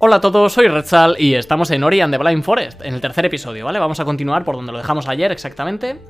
Hola a todos, soy Redsal y estamos en Ori and the Blind Forest, en el tercer episodio, ¿vale? Vamos a continuar por donde lo dejamos ayer exactamente.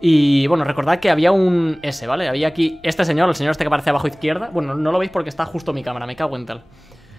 Y bueno, recordad que había un S, ¿vale? Había aquí este señor, el señor este que aparece abajo izquierda. Bueno, no lo veis porque está justo mi cámara, me cago en tal.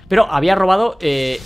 Pero había robado, eh,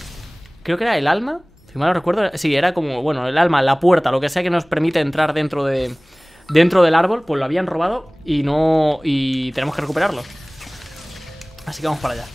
creo que era el alma, si mal no recuerdo. Sí, era como, bueno, el alma, la puerta, lo que sea que nos permite entrar dentro de... Dentro del árbol, pues lo habían robado y no... Y tenemos que recuperarlo. Así que vamos para allá.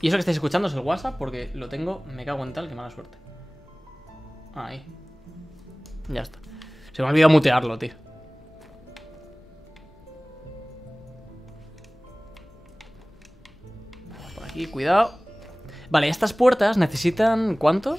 Y eso que estáis escuchando es el WhatsApp porque lo tengo, me cago en tal, que mala suerte. Ahí. Ya está. Se me ha olvidado mutearlo, tío. Por aquí, cuidado. Vale, estas puertas necesitan... ¿Cuánto?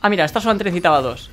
Ah, mira, esta solamente necesitaba dos.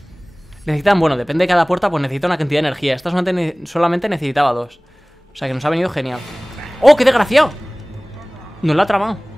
Necesitan, bueno, depende de cada puerta, pues necesita una cantidad de energía. Esta solamente, necesitaba dos. O sea que nos ha venido genial. ¡Oh, qué desgraciado! Nos la ha tramado.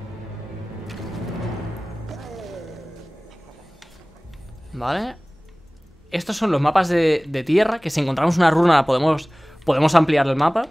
Vale. Estos son los mapas de, tierra, que si encontramos una runa podemos, podemos ampliar el mapa.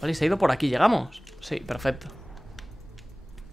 Vale, se ha ido por aquí, ¿llegamos? Sí, perfecto.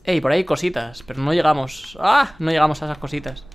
Ey, por ahí hay cositas, pero no llegamos. ¡Ah! No llegamos a esas cositas.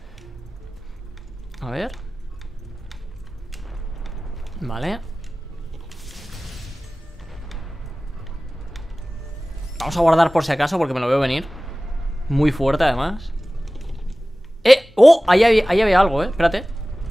A ver. Vale. Vamos a guardar por si acaso porque me lo veo venir. Muy fuerte además. ¡Eh! ¡Oh! Ahí había, ahí había algo, ¿eh? Espérate.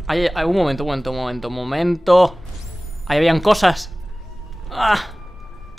Ahí, ahí, un momento, un momento, un momento, un momento. Ahí habían cosas. ¡Ah!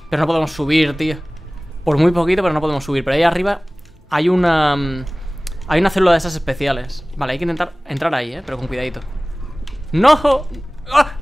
Pero no podemos subir, tío. Por muy poquito, pero no podemos subir. Pero ahí arriba hay una... mm, Hay una célula de esas especiales. Vale, hay que intentar entrar ahí, ¿eh? Pero con cuidadito. ¡No! ¡Ah!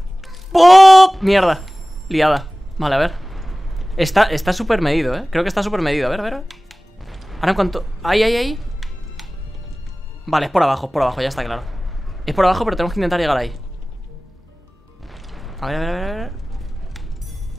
¡Oh! Mierda. Liada. Vale, a ver. Está súper medido, ¿eh? Creo que está súper medido. A ver, a ver. Ahora en cuanto... Ahí, ahí, ahí. Vale, es por abajo, es por abajo, ya está claro. Es por abajo, pero tenemos que intentar llegar ahí. A ver, a ver, a ver.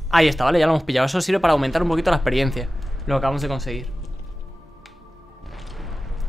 Ahí está, vale, ya lo hemos pillado. Eso sirve para aumentar un poquito la experiencia Lo acabamos de conseguir.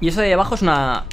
Y eso de ahí abajo es una...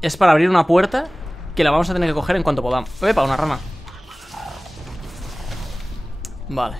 Es para abrir una puerta Que la vamos a tener que coger en cuanto podamos. Epa, una rama. Vale.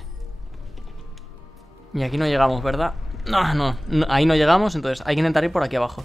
Y aquí no llegamos, ¿verdad? No, no, no, ahí no llegamos Entonces hay que intentar ir por aquí abajo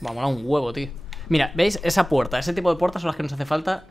Vamos a un huevo, tío. Mira, ¿veis? Esa puerta, ese tipo de puertas son las que nos hace falta.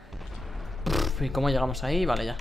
¿Y cómo llegamos ahí? Vale, ya.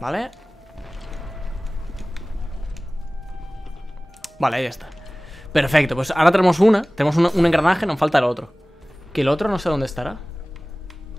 Vale. Vale, ahí está. Perfecto, pues ahora tenemos una Tenemos un, un engranaje, nos falta el otro. Que el otro no sé dónde estará.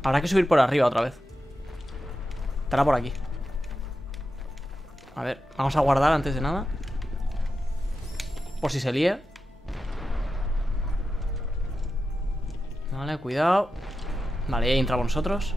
Habrá que subir por arriba otra vez. Estará por aquí. A ver, vamos a guardar antes de nada por si se lía. Vale, cuidado. Vale, ahí entramos nosotros.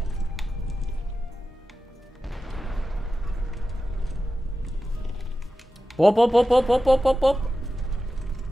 Pop, pop, pop, pop, pop, pop, pop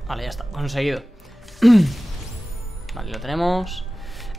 Vale, ya está, conseguido. Vale, lo tenemos.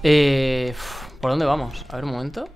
Eh, ¿Por dónde vamos? A ver, un momento.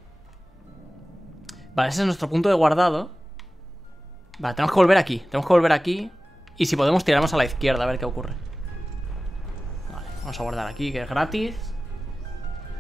Vale, ese es nuestro punto de guardado. Vale, tenemos que volver aquí Tenemos que volver aquí y si podemos tiramos a la izquierda a ver qué ocurre. Vale, vamos a guardar aquí que es gratis.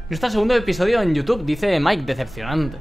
Nuestro segundo episodio en YouTube Dice Mike, decepcionante.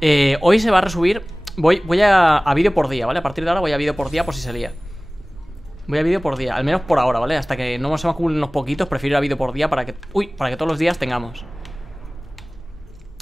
Eh, Hoy se va a resubir Voy, voy a, a vídeo por día, ¿vale? A partir de ahora voy a vídeo por día por si se lía Voy a vídeo por día, al menos por ahora, ¿vale? Hasta que no se me acumulen unos poquitos Prefiero ir a vídeo por día para que... Uy, para que todos los días tengamos.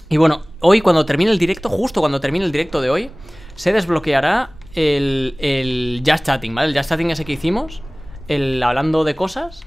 Y bueno, hoy cuando termine el directo Justo cuando termine el directo de hoy Se desbloqueará el, el Chatting, ¿vale? El Just Chatting ese que hicimos El hablando de cosas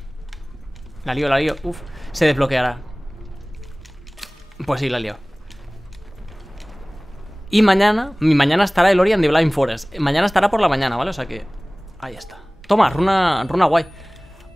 La lío, la lío, uf Se desbloqueará. Pues sí, la lío. Y mañana, mi mañana estará el Ori and the Blind Forest. Mañana estará por la mañana, ¿vale? O sea que, ahí está. Toma, runa, runa guay.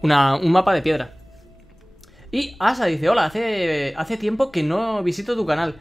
Una, Un mapa de piedra. Y Asa dice, hola, hace, hace tiempo que no visito tu canal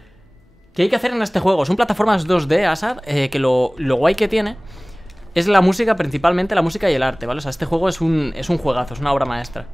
¿Qué hay que hacer en este juego? Son plataformas 2D, Asad, eh, que lo, lo, guay que tiene es la música, principalmente la música y el arte, ¿vale? O sea, este juego es un, es un juegazo, es una obra maestra.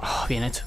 Oh, bien hecho.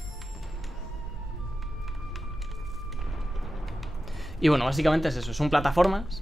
Y bueno, básicamente es eso, son plataformas.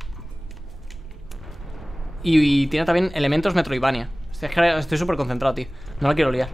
Y, y tiene también elementos Metroidvania. Estoy súper concentrado, tío. No la quiero liar.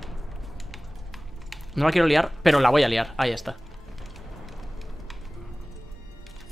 No la quiero liar, pero la voy a liar. Ahí está.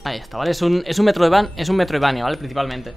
Ahí está, ¿vale? Es un, es un Metroidvania, es un Metroidvania, ¿vale? Principalmente.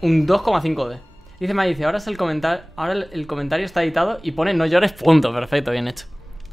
Un 2,5D. Dice dice ahora es el comentario. Ahora el, comentario está editado y pone no llores, punto. Perfecto, bien hecho.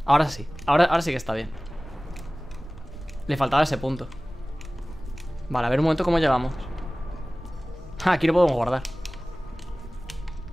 Ahora sí. Ahora, ahora sí que está bien. Le faltaba ese punto. Vale, a ver un momento cómo llegamos. Ah, aquí lo podemos guardar.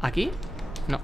¿Aquí? No.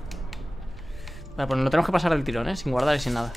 Vale, pues no tenemos que pasar el tirón, ¿eh? Sin guardar y sin nada.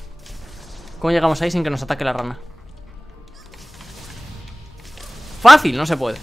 ¿Cómo llegamos ahí sin que nos ataque la rana? Fácil, no se puede.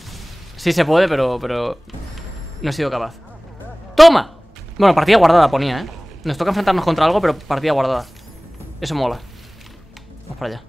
Sí se puede, pero, pero no he sido capaz. ¡Toma! Bueno, partida guardada ponía, ¿eh? Nos toca enfrentarnos contra algo, pero partida guardada. Eso mola. Vamos para allá.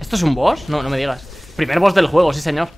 ¿Esto es un boss? No, no me digas. Primer boss del juego, sí señor.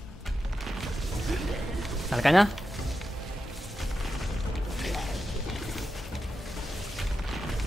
Dale caña.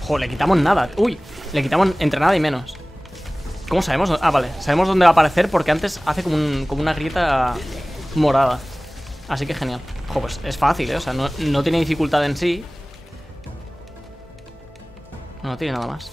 Joder, le quitamos nada. Uy, le quitamos entre nada y menos ¿Cómo sabemos? Ah, vale, sabemos dónde va a aparecer porque antes hace como, una grieta morada. Así que genial. Ojo, pues es fácil, ¿eh? O sea, no, tiene dificultad en sí. No, tiene nada más.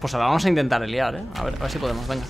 Pues ahora vamos a intentar liar, ¿eh? A ver, a ver si podemos, venga.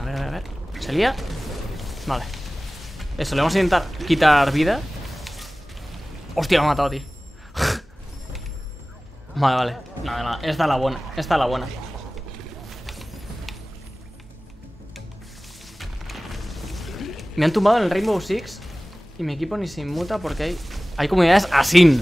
A ver, a ver, a ver. ¿Se lía? Vale. Eso, le vamos a intentar quitar vida. Hostia, me ha matado, tío Vale, vale. Nada, nada. Esta es la buena. Esta es la buena. Me han tumbado en el Rainbow Six y mi equipo ni se inmuta porque hay, hay comunidades así.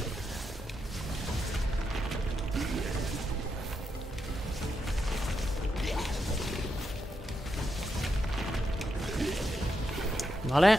Vale.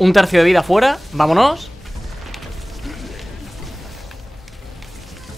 Un tercio de vida fuera. Vámonos.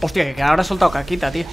Hostia, que ahora he soltado caquita, tío.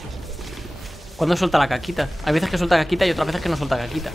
¿Cuándo suelta la caquita? Hay veces que suelta caquita y otras veces que no suelta caquita.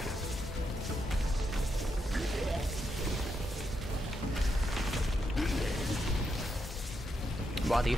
Buah, tío.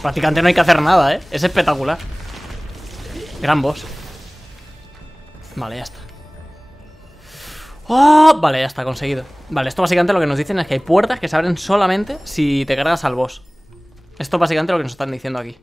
Prácticamente no hay que hacer nada, ¿eh? Es espectacular. Gran boss. Vale, ya está. ¡Oh! Vale, ya está, conseguido. Vale, esto básicamente lo que nos dicen es que hay puertas que se abren solamente si te cargas al boss esto es básicamente lo que nos están diciendo aquí.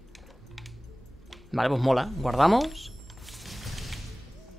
Vale, pues mola. Guardamos.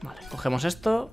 Vale, cogemos esto.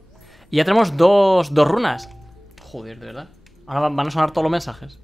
Y ya tenemos dos, dos runas. Joder, de verdad. Ahora van a sonar todos los mensajes.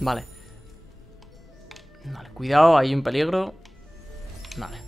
Vale. Vale, cuidado, hay un peligro. Vale.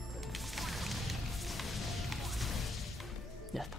Ya está.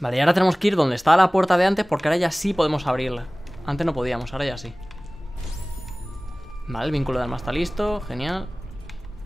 Vale, y ahora tenemos que ir donde estaba la puerta de antes Porque ahora ya sí podemos abrirla. Antes no podíamos, ahora ya sí Vale, el vínculo de alma está listo, genial.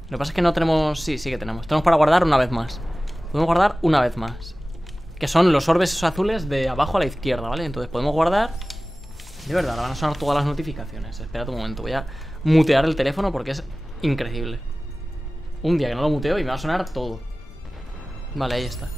Lo que pasa es que no tenemos... Sí, sí que tenemos. Tenemos para guardar una vez más. Podemos guardar una vez más Que son los orbes esos azules de abajo a la izquierda, ¿vale? Entonces podemos guardar. De verdad, ahora van a sonar todas las notificaciones. Espera un momento, voy a mutear el teléfono porque es increíble. Un día que no lo muteo y me va a sonar todo. Vale, ahí está.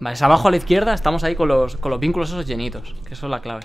Vale, es abajo a la izquierda Estamos ahí con los, con los vínculos esos llenitos Que eso es la clave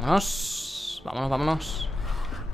Vámonos. Vámonos, vámonos.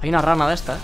Hay una rana de estas.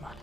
Vale.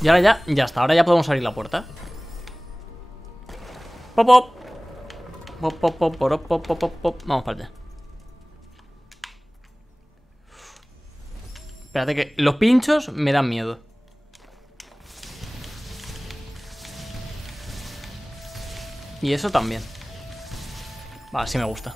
Y ahora ya, ya está. Ahora ya podemos abrir la puerta. Pop, pop. Pop, pop, pop, pop, pop, pop, pop. Vamos para allá. Espérate que los pinchos me dan miedo. Y eso también. Vale, sí me gusta.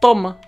Toma.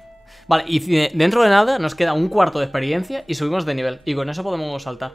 Vale, y dentro de nada nos queda un cuarto de experiencia y subimos de nivel. Y con eso podemos saltar.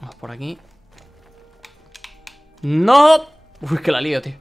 Vamos por aquí. ¡No! Uy, que la lío, tío.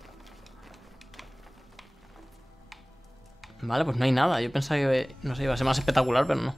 Vale, pues no hay nada. Yo pensaba que, no sé, iba a ser más espectacular, pero no.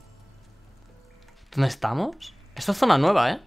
¿Dónde estamos? Esto es zona nueva, ¿eh?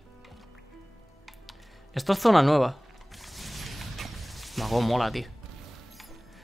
Esto es zona nueva. Mago mola, tío.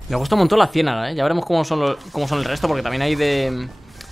Me gusta un montón la ciénaga, ¿eh? Ya veremos cómo son, cómo son el resto, porque también hay de...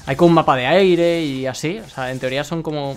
Hay como un mapa de aire y así. O sea, en teoría son como...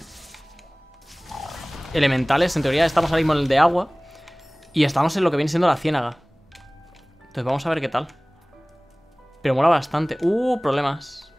Elementales. En teoría estamos ahora mismo en el de agua. Y estamos en lo que viene siendo la ciénaga. Entonces vamos a ver qué tal. Pero mola bastante. Uh, problemas.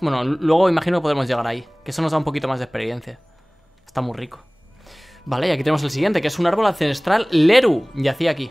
Bueno, luego imagino que podremos llegar ahí. Que eso nos da un poquito más de experiencia. Está muy rico. Vale, y aquí tenemos el siguiente, que es un árbol ancestral Leru. Yacía aquí.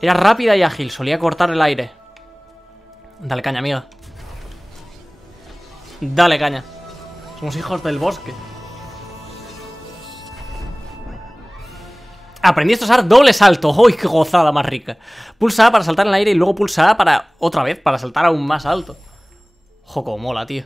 Era rápida y ágil, solía cortar el aire. Dale caña, amiga. Dale caña. Somos hijos del bosque. Aprendiste a usar doble salto. ¡Uy, qué gozada más rica! Pulsa A para saltar en el aire y luego pulsa A para, otra vez, para saltar aún más alto. ¡Ojo, cómo mola, tío!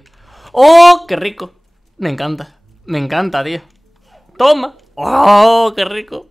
¡Oh, qué rico! Me encanta. Me encanta, tío. ¡Toma! ¡Oh, qué rico!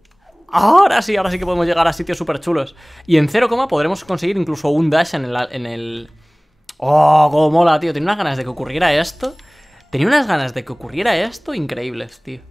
Ahora sí, ahora sí que podemos llegar a sitios súper chulos. Y en 0, podremos conseguir incluso un dash en el, en el... ¡Oh, cómo mola, tío! Tenía unas ganas de que ocurriera esto. Tenía unas ganas de que ocurriera esto increíbles, tío.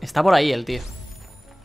Está por ahí el tío.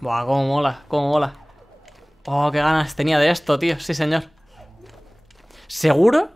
Buah, cómo mola, cómo mola. Oh, qué ganas tenía de esto, tío. Sí, señor. Seguro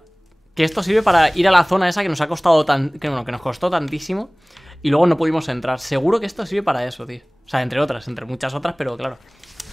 que esto sirve para ir a la zona esa que nos ha costado tan... Que, bueno, que nos costó tantísimo y luego no pudimos entrar. Seguro que esto sirve para eso, tío. O sea, entre otras, entre muchas otras, pero claro.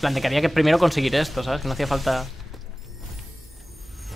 Plan, de que había que primero conseguir esto, ¿sabes? Que no hacía falta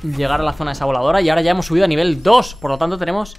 llegar a la zona esa voladora. Y ahora ya hemos subido a nivel 2. Por lo tanto, tenemos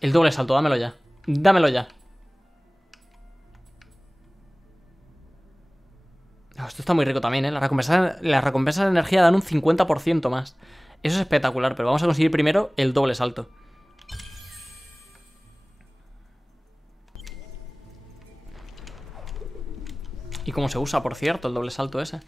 el doble salto, dámelo ya. Dámelo ya. Esto está muy rico también, ¿eh? Las recompensas, de energía dan un 50% más. Eso es espectacular, pero vamos a conseguir primero el doble salto. ¿Y cómo se usa, por cierto, el doble salto ese?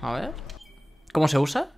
A ver... ¿Cómo se usa?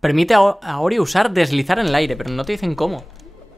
Permite a Ori usar deslizar en el aire, pero no te dicen cómo.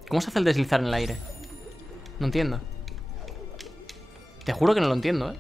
¿Cómo se hace el deslizar en el aire? No entiendo. Te juro que no lo entiendo, ¿eh?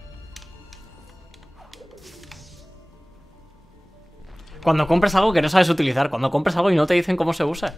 Cuando compras algo que no sabes utilizar. Cuando compras algo y no te dicen cómo se usa.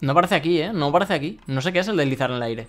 No aparece aquí, ¿eh? No aparece aquí. No sé qué es el deslizar en el aire.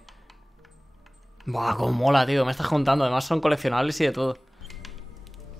Buah, cómo mola, tío. Me estás contando. Además son coleccionables y de todo.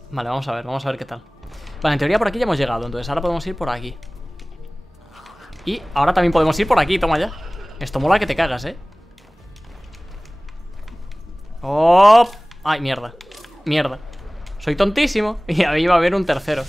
Vale, vamos a ver. Vamos a ver qué tal. Vale, en teoría por aquí ya hemos llegado. Entonces ahora podemos ir por aquí. Y ahora también podemos ir por aquí, toma ya. Esto mola que te cagas, eh. ¡Oh! ¡Ay, mierda! Mierda. Soy tontísimo Y ahí va a haber un tercero.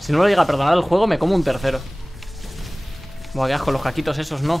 Si no lo llega a perdonar el juego, me como un tercero. Buah, qué asco, los caquitos esos no.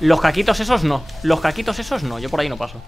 Los caquitos esos no. Los caquitos esos no, yo por ahí no paso.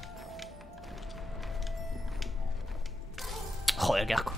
Joder, qué asco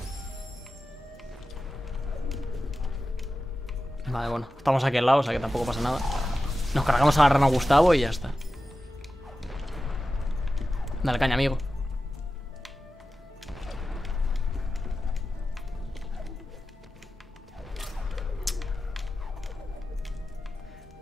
Vale, bueno, estamos aquí al lado, o sea que tampoco pasa nada. Nos cargamos a la rana Gustavo y ya está. Dale caña, amigo.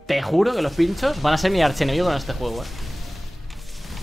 Te juro que los pinchos van a ser mi archienemigo en este juego, eh.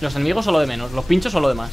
Los enemigos son lo de menos, los pinchos son lo de más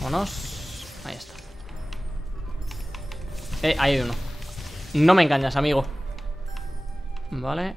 Vámonos. Ahí está. Eh, ahí hay uno no me engañas, amigo. Vale.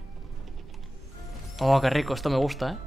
Oh, qué rico, esto me gusta, eh.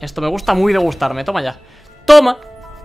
Esto me gusta muy de gustarme, toma ya. Toma,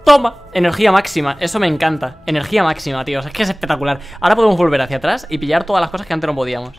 toma Energía máxima, eso me encanta Energía máxima, tío, es que es espectacular. Ahora podemos volver hacia atrás y pillar todas las cosas que antes no podíamos.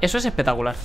Eso es espectacular.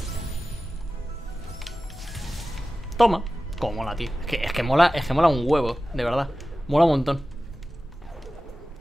Toma. Como mola, tío. Es que, es que mola, es que mola un huevo, de verdad. Mola un montón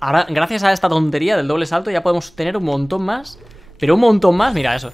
Ahora, gracias a esta tontería del doble salto, ya podemos tener un montón más. Pero un montón más, mira eso.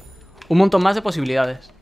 Un montón más de posibilidades.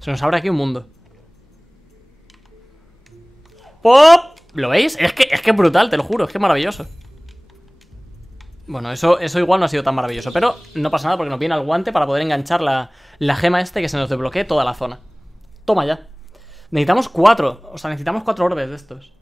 Se nos abre aquí un mundo. ¡Pop! ¿Lo veis? Es que es que brutal, te lo juro, es que maravilloso. Bueno, eso, eso igual no ha sido tan maravilloso Pero no pasa nada porque nos viene al guante Para poder enganchar la, la gema este Que se nos desbloquee toda la zona Toma ya Necesitamos cuatro, o sea, necesitamos cuatro orbes de estos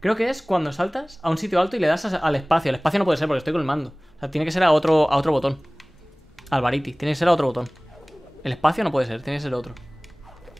Creo que es cuando saltas a un sitio alto y le das al espacio. El espacio no puede ser porque estoy con el mando. O sea, tiene que ser a otro, a otro botón. Al Bariti. Tiene que ser a otro botón. El espacio no puede ser, tiene que ser otro.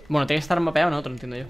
Bueno, tiene que estar mapeado en otro, entiendo yo.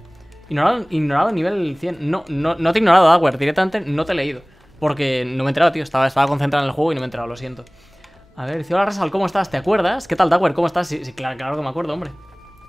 Ignorado, ignorado nivel 100. No, no, no te he ignorado, Dagwer. Directamente no te he leído. Porque no me he enterado, tío. Estaba, estaba concentrado en el juego y no me he enterado, lo siento. A ver, dice, hola Rasal, ¿cómo estás? ¿Te acuerdas? ¿Qué tal, Dagwer? ¿Cómo estás? Claro, claro que me acuerdo, hombre.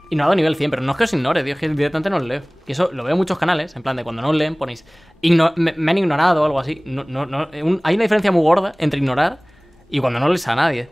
Ignorado nivel 100, pero no es que os ignore, tío, es que directamente no os leo. Y eso lo veo en muchos canales, en plan de cuando no os leen ponéis me, han ignorado o algo así. No, no, no, hay una diferencia muy gorda entre ignorar y cuando no lees a nadie.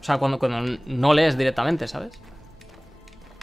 O sea, cuando, cuando no lees directamente, ¿sabes?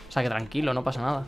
O sea que tranquilo, no pasa nada.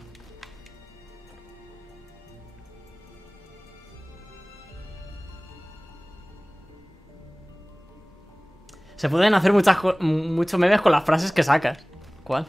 Se pueden hacer muchas muchos memes con las frases que sacas. ¿Cuál?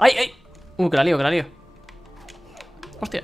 ¡Ay, ay! Uh, que la lío, que la lío. Hostia.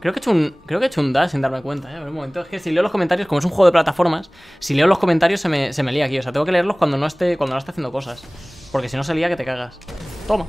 Creo que he hecho un, creo que he hecho un dash sin darme cuenta, ¿eh? Ver, un momento. Es que si leo los comentarios, como es un juego de plataformas, si leo los comentarios se me, se me lía aquí. O sea, tengo que leerlos cuando no esté, cuando no esté haciendo cosas. Porque si no se lía que te cagas. Toma.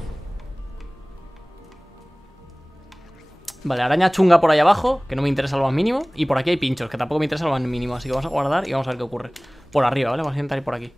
Vale, araña chunga por ahí abajo, que no me interesa lo más mínimo. Y por aquí hay pinchos, que tampoco me interesa lo más mínimo. Así que vamos a guardar y vamos a ver qué ocurre. Por arriba, ¿vale? Vamos a intentar ir por aquí.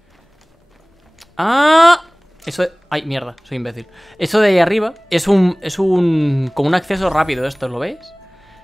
¡Ah! Eso de... Ay, mierda, soy imbécil. Eso de ahí arriba es un... Es un... Como un acceso rápido esto, ¿lo veis?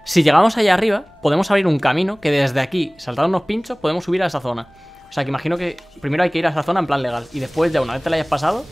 Si llegamos allá arriba, podemos abrir un camino que desde aquí, saltando unos pinchos, podemos subir a esa zona. O sea, que imagino que primero hay que ir a esa zona en plan legal. Y después, ya una vez te la hayas pasado,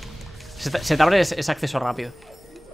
se te, abre ese, acceso rápido.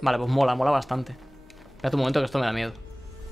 Vale, pues mola, mola bastante. Espérate un momento que esto me da miedo.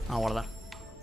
A guardar.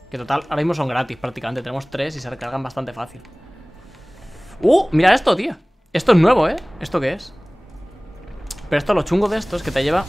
Que total, ahora mismo son gratis prácticamente. Tenemos tres y se recargan bastante fácil. ¡Uh! Mira esto, tío. Esto es nuevo, ¿eh? ¿Esto qué es? Pero esto, lo chungo de esto es que te lleva...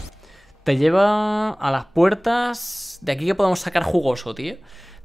Te lleva a las puertas... De aquí que podemos sacar jugoso, tío.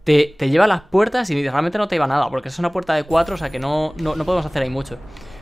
Te, lleva a las puertas y realmente no te lleva nada. Porque es una puerta de cuatro, o sea que no, no, no podemos hacer ahí mucho.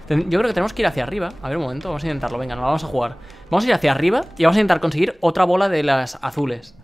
Yo creo que tenemos que ir hacia arriba. A ver un momento, vamos a intentarlo. Venga, nos vamos a jugar. Vamos a ir hacia arriba y vamos a intentar conseguir otra bola de las azules.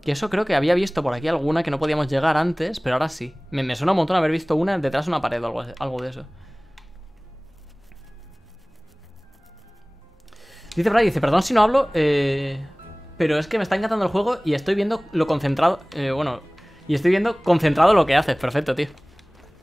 Que eso creo que había visto por aquí alguna que no podíamos llegar antes, pero ahora sí. Me, suena un montón haber visto una detrás de una pared o algo, algo de eso. Dice Brad, dice, perdón si no hablo, eh, pero es que me está encantando el juego y estoy viendo lo concentrado, eh, bueno, y estoy viendo concentrado lo que haces. Perfecto, tío.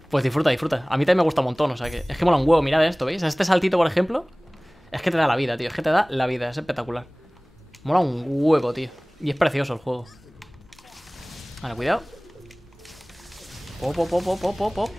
Pues disfruta, disfruta. A mí también me gusta un montón, o sea que es que mola un huevo. Mirad esto, ¿veis? Este saltito, por ejemplo, es que te da la vida, tío. Es que te da la vida, es espectacular. Mola un huevo, tío. Y es precioso el juego. Vale, cuidado. Pop, pop, pop, pop, pop, pop.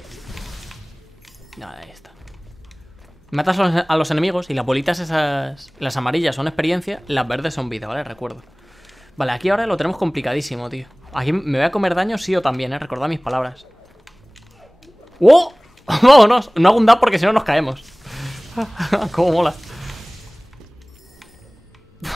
Nada, está. Matas a los enemigos y las bolitas esas, las amarillas son experiencia, las verdes son vida, ¿vale? Recuerdo. Vale, aquí ahora lo tenemos complicadísimo, tío. Aquí me voy a comer daño sí o también, ¿eh? Recordad mis palabras. ¡Oh! ¡Vámonos! No hago porque si no nos caemos. ¡Cómo mola!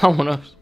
Vámonos.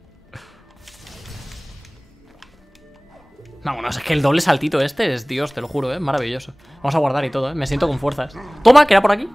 Vámonos, es que el doble saltito este es Dios, te lo juro, ¿eh? Maravilloso. Vamos a guardar y todo, ¿eh? Me siento con fuerzas. ¡Toma! Que era por aquí.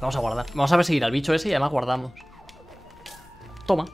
Vamos a guardar. Vamos a perseguir al bicho ese y además guardamos. Toma.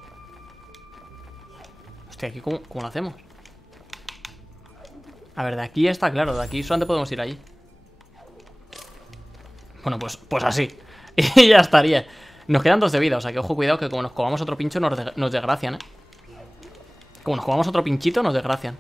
Hostia, ¿aquí cómo, cómo lo hacemos? A ver, de aquí está claro, de aquí solamente podemos ir allí. Bueno, pues, pues así. Y ya estaría. Nos quedan dos de vida, o sea que ojo, cuidado que como nos comamos otro pincho nos, desgracian, ¿eh? Como nos comamos otro pinchito nos desgracian.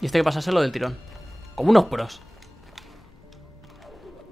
Y este que pasase lo del tirón. Como unos pros.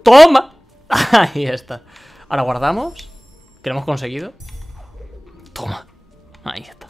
¡Toma! Ahí está. Ahora guardamos. Que lo hemos conseguido. Toma. Ahí está.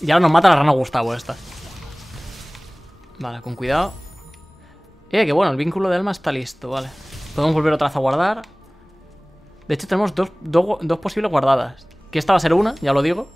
Y ahora nos mata la rana Gustavo esta. Vale, con cuidado. Eh, que bueno, el vínculo de alma está listo, vale. Podemos volver otra vez a guardar. De hecho, tenemos dos, posibles guardadas. Que esta va a ser una, ya lo digo.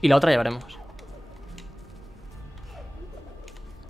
Y la otra ya veremos.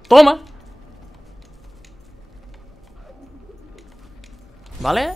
¡Toma! ¿Vale?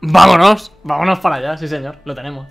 ¡Vámonos! Vámonos para allá, sí señor, lo tenemos.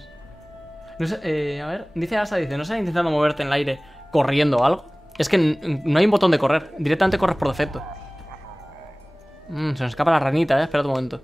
No sé, eh, a ver, dice Asa, dice, ¿no estás intentando moverte en el aire corriendo o algo? Es que no hay un botón de correr. Directamente corres por defecto. Mm, se nos escapa la ranita, eh. Espera un momento.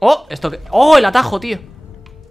¡Oh! Esto que... ¡Oh! El atajo, tío.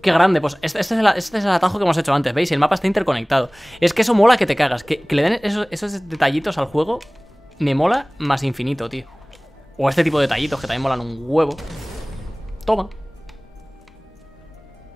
¡Qué grande! Pues este, este, es el, atajo que hemos hecho antes, ¿veis? El mapa está interconectado. Es que eso mola que te cagas. Que, le den esos, detallitos al juego me mola más infinito, tío. O este tipo de detallitos que también molan un huevo. Toma.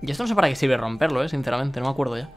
Y esto no sé para qué sirve romperlo, eh, sinceramente, no me acuerdo ya.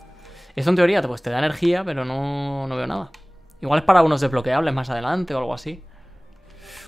Esto en teoría pues, te da energía, pero no, no veo nada. Igual es para unos desbloqueables más adelante o algo así.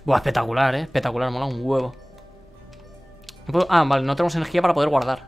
Buah, espectacular, eh. Espectacular, mola un huevo. Ah, vale, no tenemos energía para poder guardar.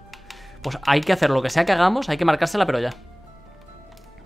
Pues hay que hacer lo que sea que hagamos, hay que marcársela, pero ya.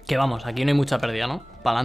Que vamos, aquí no hay mucha pérdida, ¿no? Para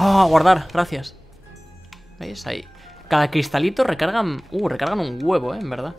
Ah, guardar, gracias. ¿Veis? Ahí. Cada cristalito recargan... Uh, recargan un huevo, ¿eh? En verdad.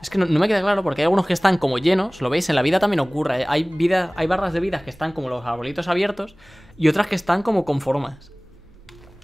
Es que no, me queda claro porque hay algunos que están como llenos, lo veis, en la vida también ocurre. Hay, hay barras de vida que están como los arbolitos abiertos y otras que están como con formas.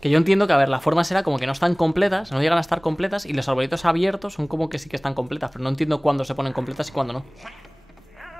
Que yo entiendo que, a ver, la forma será como que no están completas, no llegan a estar completas, y los arbolitos abiertos son como que sí que están completas, pero no entiendo cuándo se ponen completas y cuándo no.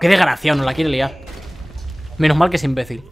¡Qué desgraciado! No la quiere liar. Menos mal que es imbécil.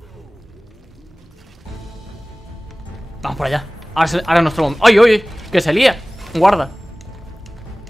Vamos por allá. Ahora, es nuestro momento. ¡Ay, ay, ay! ¡Que se lía! Guarda.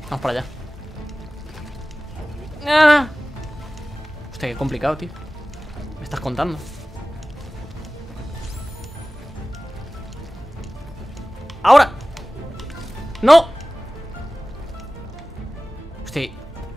Vamos por allá. ¡Ah! Hostia, qué complicado, tío. Me estás contando. ¡Ahora! ¡No! Hostia,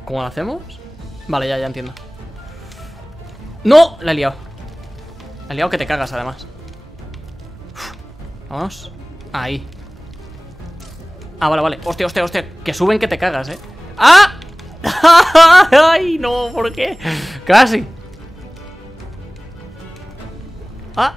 ¿cómo lo hacemos? Vale, ya, ya entiendo. ¡No! La he liado. La he liado que te cagas, además. Vamos. Ahí. Ah, vale, vale. Hostia, hostia, hostia. Que suben que te cagas, ¿eh? ¡Ah! ¡Ay, no! ¿Por qué? Casi. ¡Ah!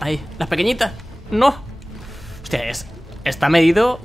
Ahí, las pequeñitas. No. Hostia, es, está medido.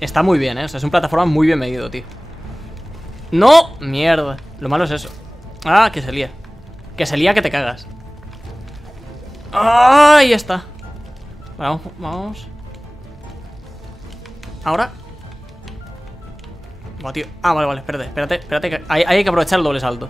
Está muy bien, ¿eh? O sea, es un plataforma muy bien medido, tío. ¡No! Mierda. Lo malo es eso. Ah, que se lía. Que se lía que te cagas. ¡Ah! Ahí está. Vamos, vamos. Ahora. Buah, tío. Ah, vale, vale, espérate, espérate, espérate. Que hay, hay que aprovechar el doble salto.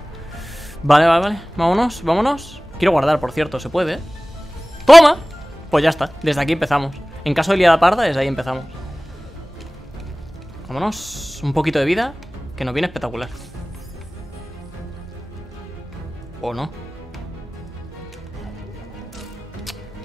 Vale, vale, vale. Vámonos, vámonos. Quiero guardar, por cierto, se puede. ¡Toma! Pues ya está, desde aquí empezamos En caso de liada parda, desde ahí empezamos Vámonos Un poquito de vida, que nos viene espectacular ¿O no?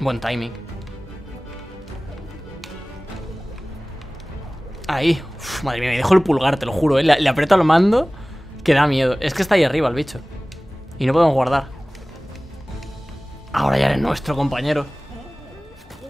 Buen timing Ahí Uf, Madre mía, me dejo el pulgar, te lo juro, ¿eh? le, le aprieto al mando Que da miedo Es que está ahí arriba el bicho Y no podemos guardar Ahora ya eres nuestro compañero.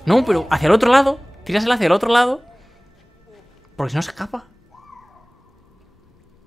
No, pero hacia el otro lado. Tírasela hacia el otro lado. Porque si no se escapa.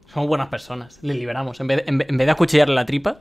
Somos buenas personas. Le liberamos. En vez, de, en, acuchillarle la tripa,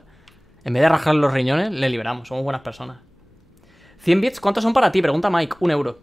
en vez de rajarle los riñones, le liberamos. Somos buenas personas. 100 bits, ¿cuántos son para ti? Pregunta Mike. Un euro.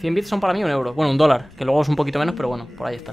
100 bits son para mí un euro. Bueno, un dólar. Que luego es un poquito menos, pero bueno, por ahí está.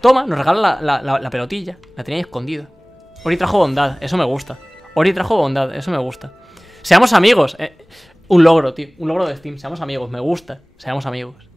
Toma, nos regala la, la, la pelotilla. La tenía escondida. Ori trajo bondad. Eso me gusta. Ori trajo bondad. Eso me gusta. Seamos amigos. Eh, un logro, tío. Un logro de Steam. Seamos amigos. Me gusta. Seamos amigos.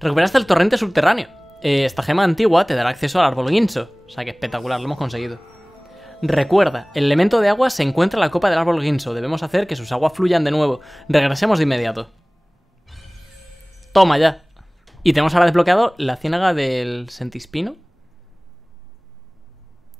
Recuperaste el torrente subterráneo. Eh, esta gema antigua te dará acceso al árbol guinso. O sea que espectacular. Lo hemos conseguido. Recuerda, el elemento de agua se encuentra en la copa del árbol guinso. Debemos hacer que sus aguas fluyan de nuevo. Regresemos de inmediato. Toma ya. Y tenemos ahora desbloqueado la ciénaga del sentispino.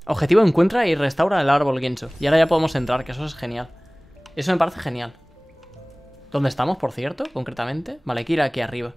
Objetivo encuentra y restaura el árbol Genso. Y ahora ya podemos entrar, que eso es genial. Eso me parece genial. ¿Dónde estamos, por cierto, concretamente? Vale, hay que ir aquí arriba.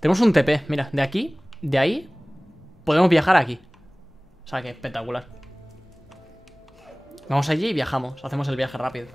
Tenemos un TP, mira, de aquí, de ahí, podemos viajar aquí. O sea, que espectacular. Vamos allí y viajamos, hacemos el viaje rápido.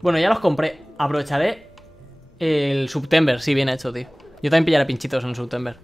Bueno, ya los compré. Aprovecharé el September, sí, bien hecho, tío. Yo también pillaré pinchitos en el September.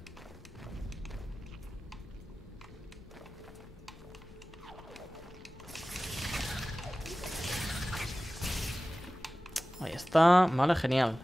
está. Vale, genial.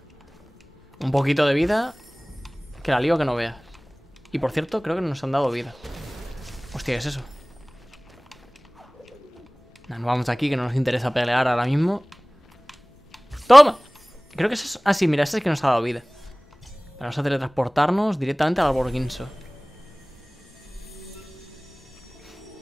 Un poquito de vida. Que la lío que no veas. Y por cierto, creo que nos han dado vida. Hostia, ¿qué es eso? No, no vamos aquí, que no nos interesa pelear ahora mismo. ¡Toma! Creo que es eso. Ah, sí, mira, ese es que nos ha dado vida. Vamos a teletransportarnos directamente al Borguinso.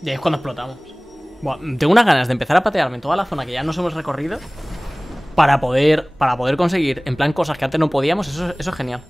Y ahí es cuando explotamos. Bueno, tengo unas ganas de empezar a patearme en toda la zona que ya nos hemos recorrido para poder, para poder conseguir, en plan, cosas que antes no podíamos, eso, eso es genial.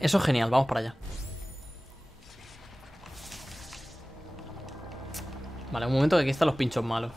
Eso es genial, vamos para allá. Vale, un momento que aquí están los pinchos malos.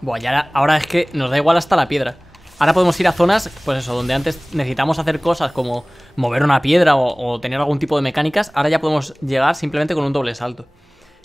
Buah, ya ahora es que nos da igual hasta la piedra. Ahora podemos ir a zonas, pues eso, donde antes necesitamos hacer cosas como mover una piedra o, o tener algún tipo de mecánicas. Ahora ya podemos llegar simplemente con un doble salto.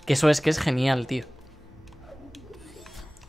Que eso es que es genial, tío.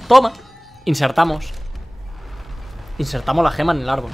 Toma. Insertamos. Insertamos la gema en el árbol.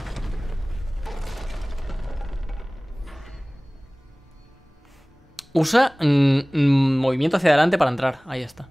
Usa mm, mm, movimiento hacia adelante para entrar. Ahí está.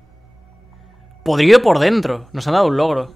Podrido por dentro. Nos han dado un logro.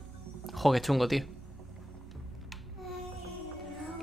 Jo, qué chungo, tío.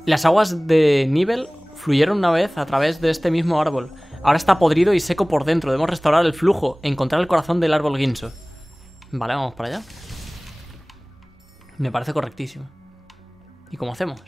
Las aguas de nivel fluyeron una vez a través de este mismo árbol. Ahora está podrido y seco por dentro. Debemos restaurar el flujo, encontrar el corazón del árbol guinso. Vale, vamos para allá. Me parece correctísimo. ¿Y cómo hacemos?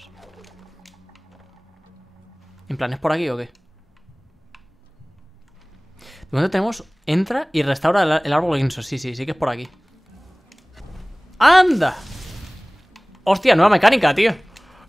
¿En plan es por aquí o qué? De momento tenemos... Entra y restaura el, el árbol guinso. Sí, sí, sí que es por aquí. ¡Anda! Hostia, nueva mecánica, tío.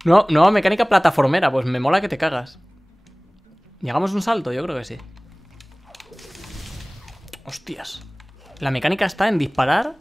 nueva mecánica plataformera. Pues me mola que te cagas. ¿Llegamos un salto? Yo creo que sí. Hostias. La mecánica está en disparar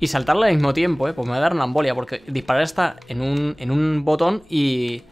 y saltarla al mismo tiempo, ¿eh? Pues me va a dar una embolia porque disparar está en un, en un botón y...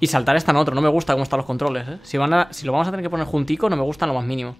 Y saltar está en otro. No me gusta cómo están los controles, ¿eh? Si, van si lo vamos a tener que poner juntico, no me gusta lo más mínimo.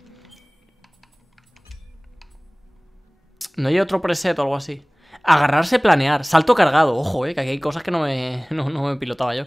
¿No hay otro preset o algo así? Agarrarse, planear. Salto cargado. Ojo, eh, que aquí hay cosas que no me, no, me pilotaba yo.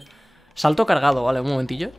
Salto cargado, vale, un momentillo.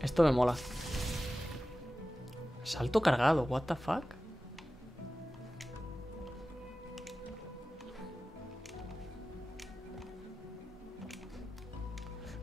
Esto me mola. Salto cargado, what the fuck.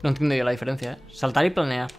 No entiendo yo la diferencia, ¿eh? Saltar y planear.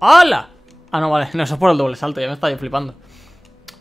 ¡Hala! Ah, no, vale. No, eso es por el doble salto. Ya me está flipando.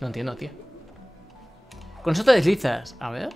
No entiendo, tío. Con eso te deslizas. A ver.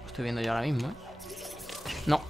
Lo estoy viendo yo ahora mismo, ¿eh? No.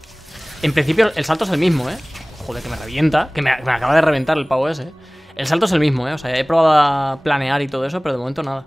En principio el salto es el mismo, ¿eh? Joder, que me revienta. Que me, acaba de reventar el pavo ese. ¿eh? El salto es el mismo, ¿eh? O sea, he probado a planear y todo eso, pero de momento nada.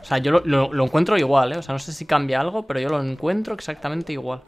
O sea, yo lo, encuentro igual, ¿eh? O sea, no sé si cambia algo, pero yo lo encuentro exactamente igual.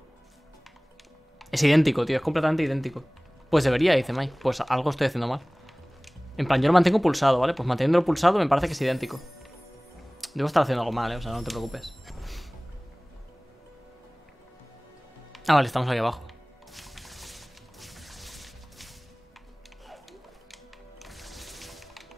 Es idéntico, tío. Es completamente idéntico. Pues debería, dice Mike. Pues algo estoy haciendo mal. En plan, yo lo mantengo pulsado, ¿vale? Pues manteniéndolo pulsado me parece que es idéntico. Debo estar haciendo algo mal, ¿eh? O sea, no te preocupes. Ah, vale, estamos aquí abajo.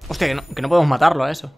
Hostia, que no, que no podemos matarlo a eso.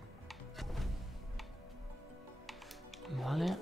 Vale.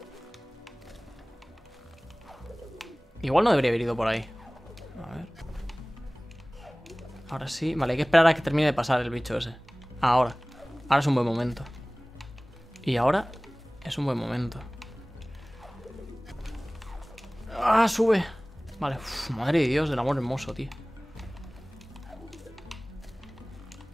Igual no debería haber ido por ahí. A ver. Ahora sí. Vale, hay que esperar a que termine de pasar el bicho ese. Ahora. Ahora es un buen momento. Y ahora es un buen momento. ¡Ah, sube! Vale, madre de Dios, del amor hermoso, tío.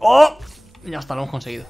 ¡Oh! Ya está, lo hemos conseguido.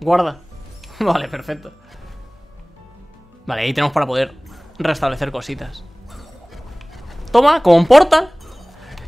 Guarda. vale, perfecto. Vale, ahí tenemos para poder restablecer cositas. Toma, portal.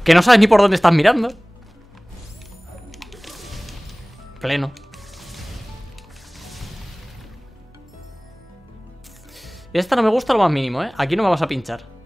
Que no sabes ni por dónde estás mirando. Pleno. Esta no me gusta lo más mínimo, ¿eh? Aquí no me vas a pinchar.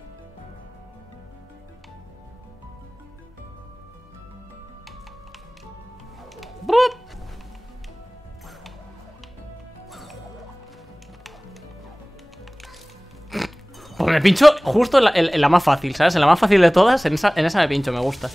Me pincho justo en la, más fácil, ¿sabes? En la más fácil de todas, en esa, en esa me pincho, me gusta.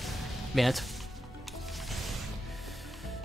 Bien hecho.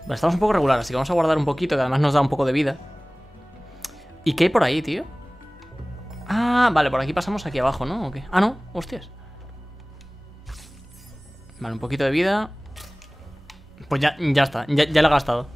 Vale, estamos un poco regular, así que vamos a guardar un poquito, que además nos da un poco de vida. ¿Y qué hay por ahí, tío? Ah, vale, por aquí pasamos aquí abajo, ¿no? Ah, no, hostias Vale, un poquito de vida Pues ya, ya está, ya, ya lo he gastado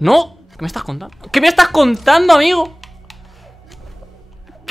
¡No! ¿Qué me estás contando? ¿Qué me estás contando, amigo?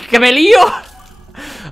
¡Que me lío!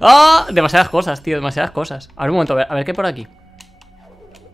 ¡Ah! Demasiadas cosas, tío, demasiadas cosas. A ver, un momento, a ver, a ver qué por aquí.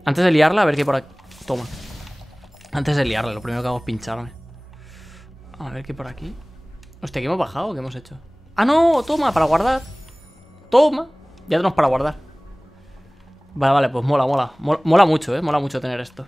Antes de liarla, a ver qué por aquí. Toma. Antes de liarla, lo primero que hago es pincharme. A ver qué por aquí. Hostia, ¿qué hemos bajado? ¿Qué hemos hecho? Ah, no, toma, para guardar. Toma. Ya tenemos para guardar. Vale, vale, pues mola, mola. Mola mucho, eh, mola mucho tener esto.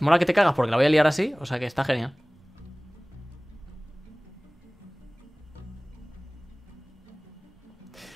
Mola que te cagas porque la voy a liar así O sea que está genial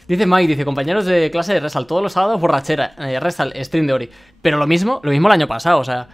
Dice Mike, dice, compañeros de clase de Resal, todos los sábados borrachera, eh, Resal, stream de Ori. Pero lo mismo, lo mismo el año pasado, o sea,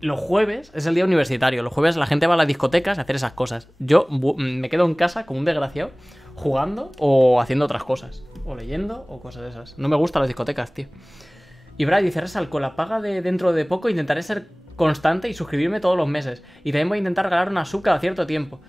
los jueves es el día universitario. Los jueves la gente va a las discotecas a hacer esas cosas. Yo me quedo en casa como un desgraciado jugando o haciendo otras cosas. O leyendo o cosas de esas. No me gustan las discotecas, tío. Y Brad dice, Resal, con la paga de dentro de poco intentaré ser constante y suscribirme todos los meses. Y también voy a intentar regalar una sub cada cierto tiempo.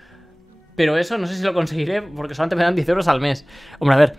Pero eso no sé si lo conseguiré porque solamente me dan 10 euros al mes. Hombre, a ver.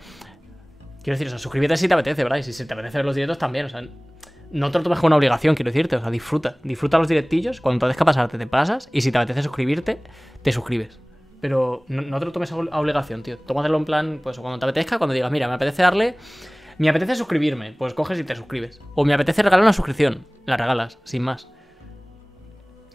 Quiero decir, o sea, suscríbete si te apetece, ¿verdad? Y si te apetece ver los directos también, o sea, no te lo tomes como una obligación, quiero decirte. O sea, disfruta. Disfruta los directillos. Cuando te que pasarte, te pasas. Y si te apetece suscribirte, te suscribes. Pero no, te lo tomes a obligación, tío. Tómatelo en plan, pues cuando te apetezca, cuando digas, mira, me apetece darle. Me apetece suscribirme, pues coges y te suscribes. O me apetece regalar una suscripción, la regalas, sin más.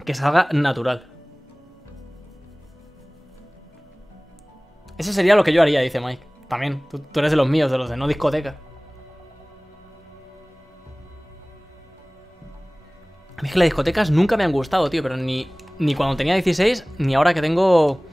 Que salga natural. Ese sería lo que yo haría, dice Mike. También, tú, eres de los míos, de los de no discoteca. A es que las discotecas nunca me han gustado, tío, pero ni, ni cuando tenía 16, ni ahora que tengo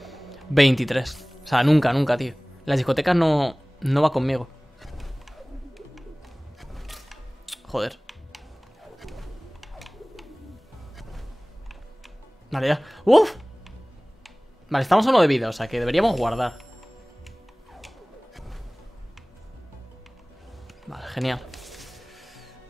23. O sea, nunca, nunca, tío. Las discotecas no, no va conmigo. Joder. Vale, ya. ¡Uf! Vale, estamos a uno de vida, o sea que deberíamos guardar.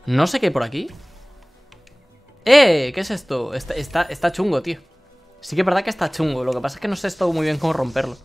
No sé qué hay por aquí. ¡Eh! ¿Qué es esto? Está, está, está chungo, tío. Sí que es verdad que está chungo. Lo que pasa es que no sé esto muy bien cómo romperlo.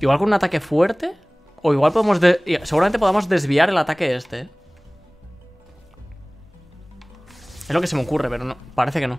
Igual con un ataque fuerte. O igual podemos... Seguramente podamos desviar el ataque este, ¿eh? Es lo que se me ocurre, pero no. Parece que no.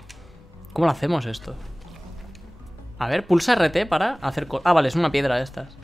¿Cómo lo hacemos esto? A ver, pulsa RT para hacer... Ah, vale, es una piedra de estas.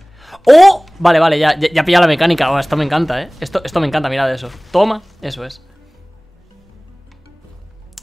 ¡Oh! Vale, vale, ya, ya, ya pilla la mecánica. Oh, esto me encanta, ¿eh? Esto, esto me encanta, mirad eso. Toma, eso es.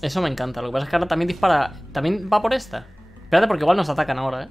Eso me encanta. Lo que pasa es que ahora también dispara... También va por esta. Espérate porque igual nos atacan ahora, ¿eh?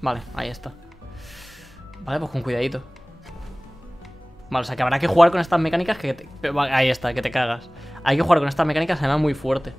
Vale, ahí está. Vale, pues con cuidadito. Vale, o sea que habrá que jugar con estas mecánicas que te- Ahí está, que te cagas. Hay que jugar con estas mecánicas además muy fuerte.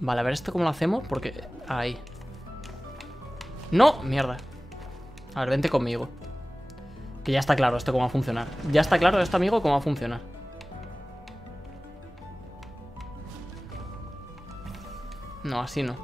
Vale, a ver esto cómo lo hacemos porque... Ahí. No, mierda. A ver, vente conmigo. Que ya está claro esto cómo va a funcionar. Ya está claro esto, amigo, cómo va a funcionar. No, así no.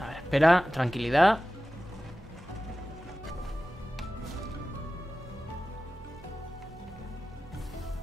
A ver, espera, tranquilidad.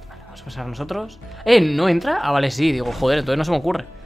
Vale, vamos a pasar nosotros. ¡Eh! ¿No entra? Ah, vale, sí. Digo, joder, entonces no se me ocurre.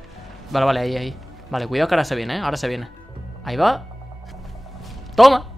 Vale, vale, ahí, ahí. Vale, cuidado que ahora se viene, ¿eh? Ahora se viene. Ahí va. ¡Toma!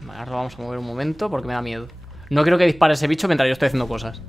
Vale, ahora lo vamos a mover un momento porque me da miedo. No quiero que dispare ese bicho mientras yo estoy haciendo cosas.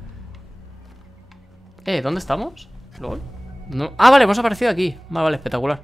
Eh, ¿dónde estamos? ¿Lol? Ah, vale, hemos aparecido aquí. Vale, vale, espectacular.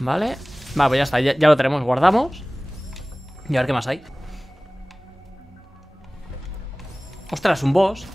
Vale. Vale, pues ya está, ya, ya lo tenemos. Guardamos. Y a ver qué más hay. Ostras, un boss.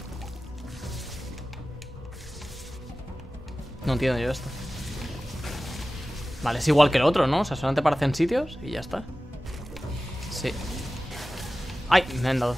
No entiendo yo esto. Vale, es igual que el otro, ¿no? O sea, solamente aparece en sitios y ya está. Sí. ¡Ay! Me han dado.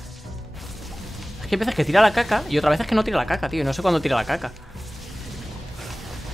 Es que hay veces que tira la caca y otra veces que no tira la caca, tío. No sé cuándo tira la caca.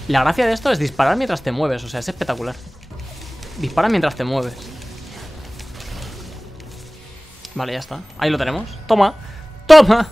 La gracia de esto es disparar mientras te mueves. O sea, es espectacular. Dispara mientras te mueves. Vale, ya está. Ahí lo tenemos. Toma. ¡Toma!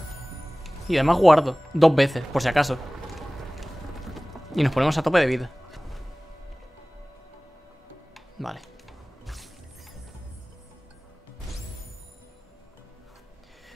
Y además guardo. Dos veces, por si acaso. Y nos ponemos a tope de vida. Vale.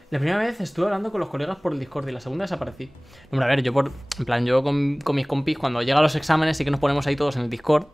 La primera vez estuve hablando con los colegas por el Discord y la segunda desaparecí. Hombre, a ver, yo por. En plan, yo con, con mis compis, cuando llegan los exámenes, sí que nos ponemos ahí todos en el Discord.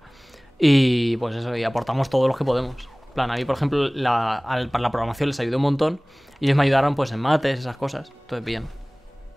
Y pues eso, y aportamos todos los que podemos. En plan, a mí, por ejemplo, la, para la programación les ayudó un montón. Y ellos me ayudaron, pues, en mates, esas cosas. Entonces, bien.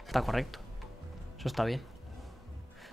Está correcto. Eso está bien.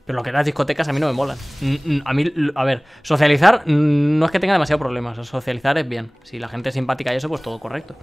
Pero lo que las discotecas a mí no me molan. Mm, mm, A mí, a ver, socializar mm, no es que tenga demasiado problemas. Socializar es bien. Si la gente es simpática y eso, pues todo correcto.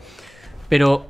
Pero.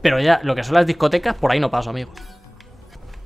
Pero ya, lo que son las discotecas, por ahí no paso, amigo.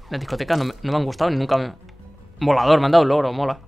Las discotecas no me, no me han gustado ni nunca me. Volador, me han dado logro, mola.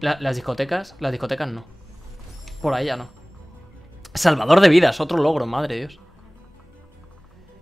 La- las discotecas, las discotecas no. Por ahí ya no. Salvador de vidas, otro logro, madre Dios.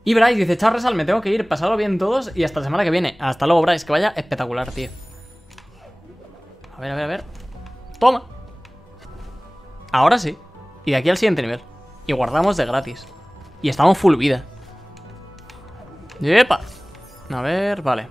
Y Bryce dice, chao Resal, me tengo que ir, pasadlo bien todos y hasta la semana que viene. Hasta luego, Bryce, que vaya espectacular, tío. A ver, a ver, a ver. Toma. Ahora sí. Y de aquí al siguiente nivel. Y guardamos de gratis. Y estamos full vida. ¡Yepa! A ver, vale.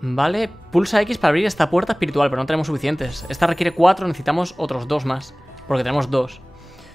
Vale, pulsa X para abrir esta puerta espiritual, pero no tenemos suficientes. Esta requiere cuatro, necesitamos otros dos más. Porque tenemos dos.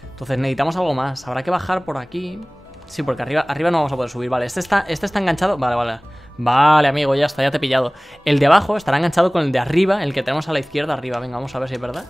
Entonces necesitamos algo más. Habrá que bajar por aquí. Sí, porque arriba, arriba no vamos a poder subir. Vale, este está, este está enganchado. Vale, vale. Vale, amigo, ya está, ya te he pillado. El de abajo estará enganchado con el de arriba, el que tenemos a la izquierda arriba. Venga, vamos a ver si es verdad.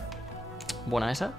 Buena esa.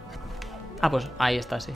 Ah, pues ahí está, sí.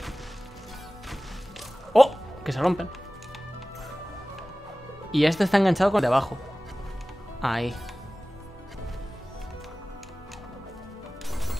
¡Oh! Que se rompen. Y este está enganchado con el de abajo. Ahí.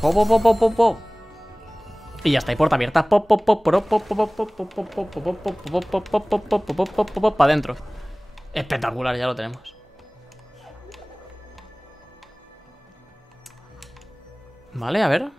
Pop. Y ya está, y puerta abierta. Para adentro. Espectacular, ya lo tenemos. Vale, a ver.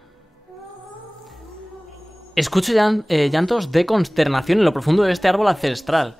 Escucho llantos de consternación en lo profundo de este árbol ancestral.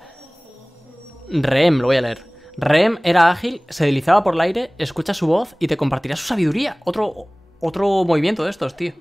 Reem, lo voy a leer. Reem era ágil, se deslizaba por el aire, escucha su voz y te compartirá su sabiduría. Otro, otro movimiento de estos, tío.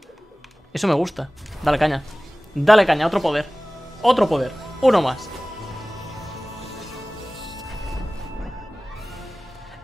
Eso me gusta. Dale caña. Dale caña, otro poder. Otro poder. Uno más.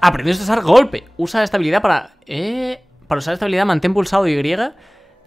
Aprendió a usar golpe. Usa esta habilidad para... Eh, para usar esta habilidad mantén pulsado Y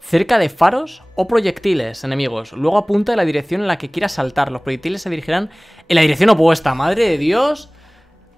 cerca de faros o proyectiles enemigos. Luego apunta en la dirección en la que quieras saltar. Los proyectiles se dirigirán en la dirección opuesta. ¡Madre de Dios!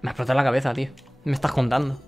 Me ha explotado la cabeza, tío. Me estás contando.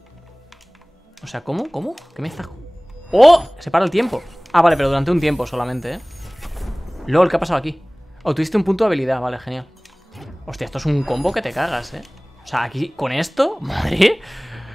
O sea, ¿cómo? ¿Cómo? ¿Qué me estás...? ¡Oh! Se para el tiempo. Ah, vale, pero durante un tiempo solamente, ¿eh? LOL, ¿qué ha pasado aquí? Oh, tuviste un punto de habilidad, vale, genial Hostia, esto es un combo que te cagas, ¿eh? O sea, aquí, con esto, madre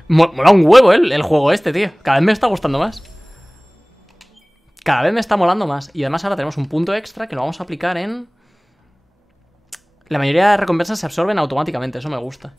Mola un huevo, ¿eh? El juego este, tío Cada vez me está gustando más Cada vez me está molando más Y además ahora tenemos un punto extra que lo vamos a aplicar en... La mayoría de recompensas se absorben automáticamente, eso me gusta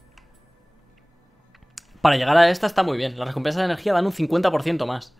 Para llegar a esta está muy bien Las recompensas de energía dan un 50% más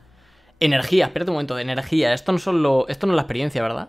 Energía, espérate un momento, energía. Esto no, solo, esto no es la experiencia, ¿verdad?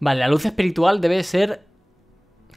Vale, la luz espiritual debe ser...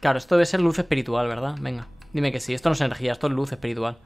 Claro, esto debe ser luz espiritual, ¿verdad? Venga, dime que sí. Esto no es energía, esto es luz espiritual.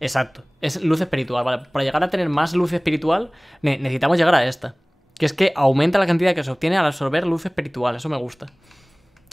Exacto, es luz espiritual. Vale, para llegar a tener más luz espiritual necesitamos llegar a esta. Que es que aumenta la cantidad que se obtiene al absorber luz espiritual. Eso me gusta.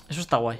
Eso está guay.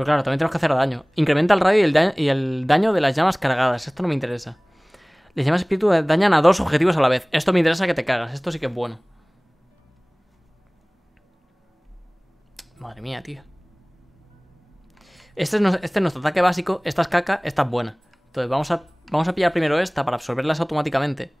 Pero claro, también tenemos que hacer daño. Incrementa el radio y el, daño, de las llamas cargadas. Esto no me interesa. Las llamas espíritu dañan a dos objetivos a la vez. Esto me interesa que te cagas. Esto sí que es bueno. Madre mía, tío. Este es, este nuestro ataque básico. Esta es caca, esta es buena. Entonces vamos a, vamos a pillar primero esta para absorberlas automáticamente.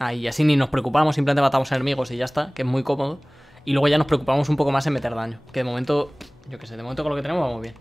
Ahí, así ni nos preocupamos, simplemente matamos enemigos y ya está, que es muy cómodo. Y luego ya nos preocupamos un poco más en meter daño. Que de momento, yo qué sé, de momento con lo que tenemos vamos bien.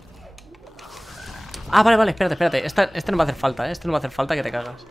Ah, vale, vale, espérate, espérate. este no va a hacer falta, ¿eh? Este no va a hacer falta que te cagas.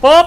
¡Pop!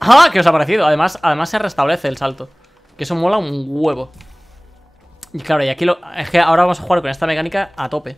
¡Ah! ¿Qué os ha parecido? Además, además se restablece el salto. Que eso mola un huevo. Y claro, y aquí lo... Es que ahora vamos a jugar con esta mecánica a tope.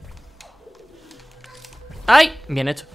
¡Ay! Bien hecho.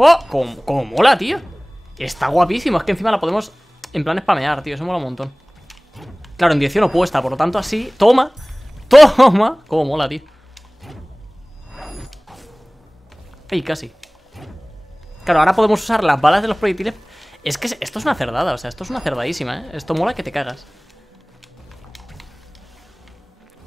¡Oh! Como, mola, tío. Está guapísimo, es que encima la podemos En plan spamear, tío, eso mola un montón. Claro, en dirección opuesta, por lo tanto así Toma, toma Como mola, tío. Ay, casi. Claro, ahora podemos usar las balas de los proyectiles. Es que esto es una cerdada, o sea, esto es una cerdadísima, ¿eh? Esto mola que te cagas.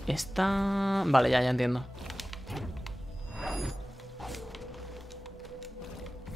Esta... Vale, ya, ya entiendo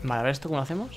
Vale, a ver esto cómo lo hacemos.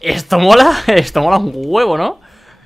Esto mola, esto mola un huevo, ¿no?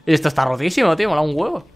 Esto está rotísimo, tío, mola un huevo.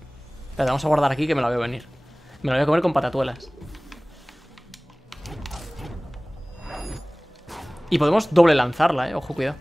Espera, vamos a guardar aquí que me la veo venir. Me la voy a comer con patatuelas. Y podemos doble lanzarla, eh, ojo, cuidado.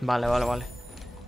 Vale, vale, vale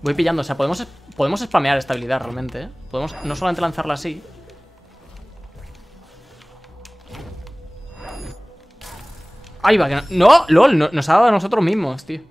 Voy pillando, o sea, podemos Podemos spamear esta habilidad realmente, ¿eh? Podemos no solamente lanzarla así. Ahí va, que no... ¡No! ¡Lol! nos ha dado a nosotros mismos, tío.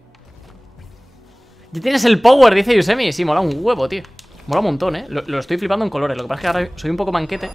Ya tienes el power, dice Yusemi. Sí, mola un huevo, tío. Mola un montón, ¿eh? Lo, lo, estoy flipando en colores. Lo que pasa es que ahora soy un poco manquete.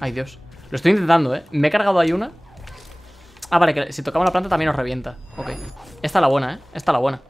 Ay, Dios. Lo estoy intentando, ¿eh? Me he cargado ahí una. Ah, vale, que si tocamos la planta también nos revienta. Ok. Esta es la buena, ¿eh? Esta es la buena.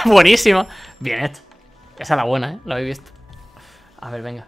Buenísimo. Bien hecho. Esa es la buena, ¿eh? Lo habéis visto. A ver, venga.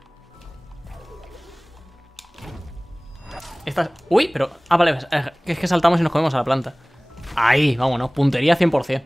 Esta... Uy, pero... Ah, vale, es que saltamos y nos comemos a la planta. Ahí, vámonos. Puntería 100%.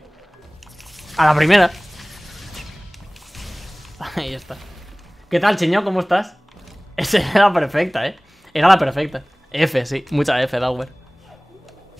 A la primera. Ahí está. ¿Qué tal, cheño? ¿Cómo estás? Esa era perfecta, ¿eh? Era la perfecta. F, sí. Mucha F, Dauber.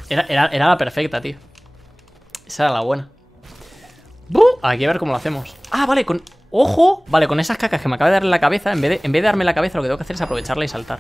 Era, era, era la perfecta, tío. Esa era la buena. ¡Buh! Aquí a ver cómo lo hacemos. Ah, vale, con... ¡Ojo! Vale, con esas cacas que me acaba de dar en la cabeza, en vez de, en vez de darme la cabeza, lo que tengo que hacer es aprovecharla y saltar.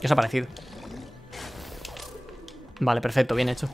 ¿Qué os ha parecido? Vale, perfecto, bien hecho.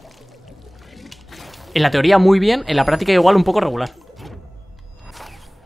En la teoría muy bien, en la práctica igual un poco regular.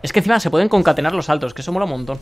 Es que encima se pueden concatenar los saltos, que eso mola un montón.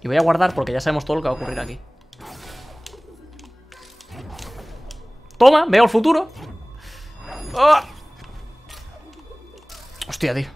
Y voy a guardar porque ya sabemos todo lo que va a ocurrir aquí. Toma, veo el futuro. ¡Ah! Hostia, tío.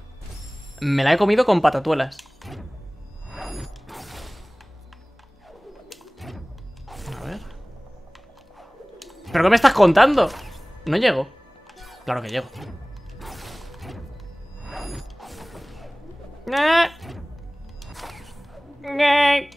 Me la he comido con patatuelas. A ver. ¿Pero qué me estás contando? No llego. Claro que llego.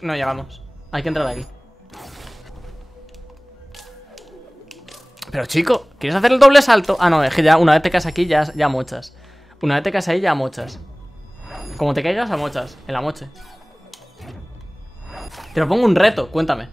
No llegamos. Hay que entrar aquí. Pero chico, ¿quieres hacer el doble salto? Ah, no, es que ya una vez te caes aquí ya, ya mochas. Una vez te caes ahí ya mochas. Como te caigas a mochas, en la moche. Te lo pongo un reto, cuéntame.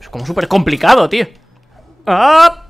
Es como súper complicado, tío. ¡Ah!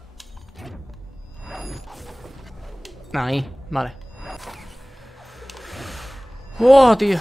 Ahí, vale. ¡Oh, tío!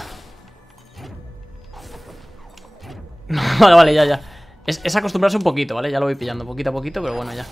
vale, vale, ya, ya. Es, acostumbrarse un poquito, ¿vale? Ya lo voy pillando poquito a poquito, pero bueno, ya.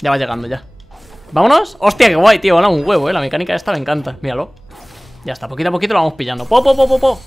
Ya va llegando, ya. ¿Vámonos? ¡Hostia, qué guay, tío! Hola, un huevo, ¿eh? La mecánica esta me encanta. Míralo. Ya está, poquito a poquito lo vamos pillando. ¡Po, po, po, po, po!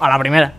A la primera.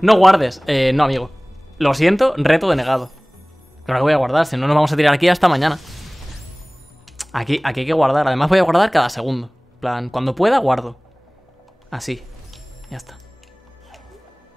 No guardes. Eh, no, amigo. Lo siento, reto denegado. Claro que voy a guardar, si no nos vamos a tirar aquí hasta mañana. Aquí, aquí hay que guardar. Además voy a guardar cada segundo. plan, cuando pueda, guardo. Así. Ya está.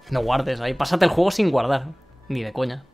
No guardes ahí. Pásate el juego sin guardar. Ni de coña.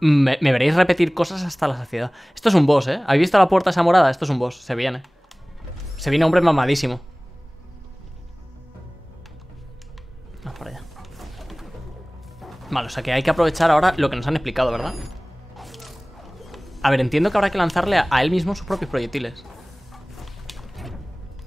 Me, veréis repetir cosas hasta la saciedad. Esto es un boss, ¿eh? ¿Habéis visto la puerta esa morada? Esto es un boss. Se viene. Se viene hombre mamadísimo. Vamos para allá. Vale, o sea que hay que aprovechar ahora lo que nos han explicado, ¿verdad? A ver, entiendo que habrá que lanzarle a, él mismo sus propios proyectiles.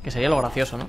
Que sería lo gracioso, ¿no?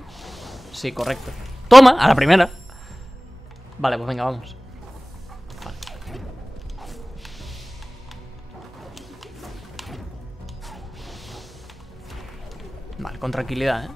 Sí, correcto. ¡Toma! A la primera. Vale, pues venga, vamos. Vale, con tranquilidad, ¿eh?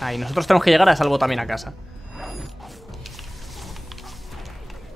Ahí, nosotros tenemos que llegar a salvo también a casa.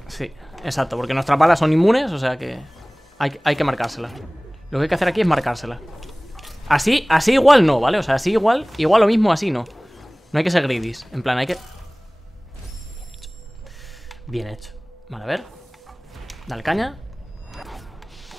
Sí, exacto, porque nuestras balas son inmunes, o sea que... Hay, que marcársela. Lo que hay que hacer aquí es marcársela. Así, así igual no, ¿vale? O sea, así igual, igual lo mismo así no. No hay que ser greedies. En plan, hay que... Bien hecho. Vale, a ver. Dale caña.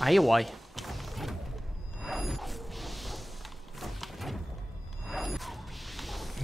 Ahí, guay.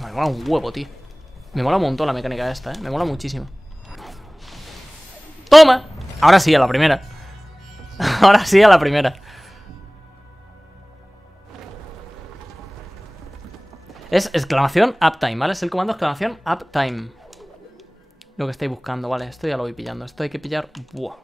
Me mola un huevo, tío. Me mola un montón la mecánica esta, ¿eh? Me mola muchísimo. ¡Toma! Ahora sí, a la primera. Ahora sí a la primera. Es exclamación uptime, ¿vale? Es el comando exclamación uptime. Lo que estáis buscando, vale. Esto ya lo voy pillando. Esto hay que pillar... Buah.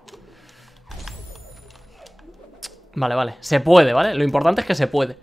Vale, vale. Se puede, ¿vale? Lo importante es que se puede.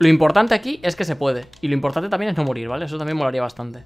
Lo importante aquí es que se puede. Y lo importante también es no morir, ¿vale? Eso también molaría bastante.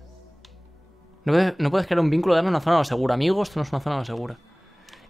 No puedes, crear un vínculo de una zona segura. Amigos, esto no es una zona segura.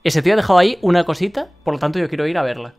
Ese tío ha dejado ahí una cosita, por lo tanto yo quiero ir a verla.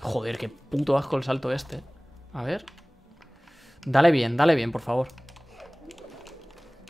Joder, qué puto asco el salto este. A ver. Dale bien, dale bien, por favor.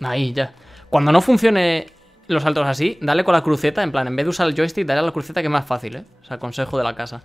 Ahí, ya. Cuando no funcione los saltos así, dale con la cruceta, en plan, en vez de usar el joystick, dale a la cruceta que es más fácil, ¿eh? O sea, consejo de la casa.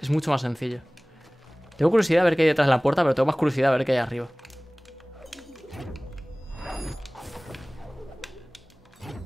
Es mucho más sencillo. Tengo curiosidad a ver qué hay detrás de la puerta, pero tengo más curiosidad a ver qué hay arriba.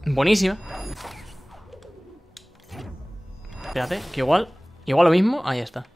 Buenísima. Espérate, que igual... Igual lo mismo. Ahí está.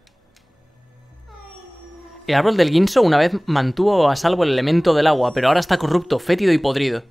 El árbol del guinso una vez mantuvo a salvo el elemento del agua, pero ahora está corrupto, fétido y podrido.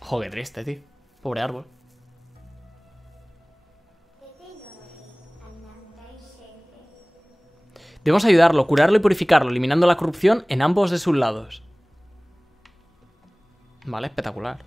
Joder, triste, tío. Pobre árbol. Debemos ayudarlo, curarlo y purificarlo, eliminando la corrupción en ambos de sus lados. Vale, espectacular.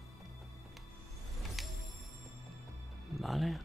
Vale.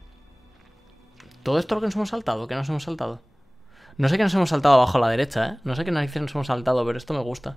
¿Todo esto lo que nos hemos saltado? ¿Qué nos hemos saltado? No sé qué nos hemos saltado abajo a la derecha, ¿eh? No sé qué narices nos hemos saltado, pero esto me gusta.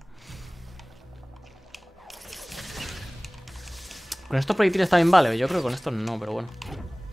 Con estos proyectiles también vale. Yo creo que con estos no, pero bueno.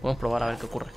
Podemos probar a ver qué ocurre.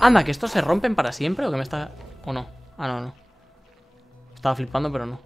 Anda, que estos se rompen para siempre o que me está... O no. Ah, no, no. Estaba flipando, pero no.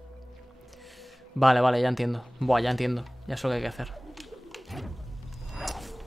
Vale, vale, ya entiendo. Buah, ya entiendo. Ya sé lo que hay que hacer.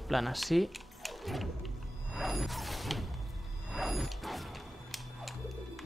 plan así.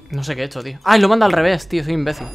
No sé qué he hecho, tío. ¡Ay, lo manda al revés, tío! Soy imbécil.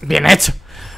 Bien hecho.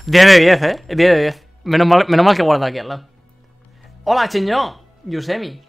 10 de 10, ¿eh? 10 de 10. Menos mal, menos mal que guarda aquí al lado. Hola, Cheño. Yusemi.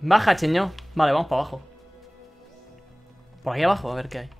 Baja, Cheño. Vale, vamos para abajo. Por aquí abajo, a ver qué hay.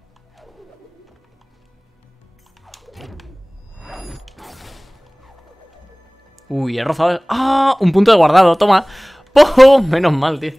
Uy, he rozado... ¡Ah! Un punto de guardado, toma. ¡Oh! Menos mal, tío.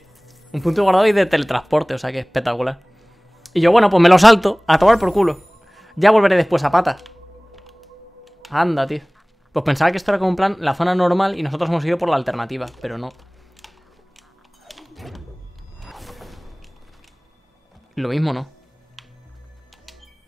Un punto de guardado y de teletransporte, o sea que espectacular. Y yo, bueno, pues me lo salto. A tomar por culo. Ya volveré después a pata. Anda, tío. Pues pensaba que esto era como un plan la zona normal y nosotros hemos ido por la alternativa, pero no. Lo mismo no.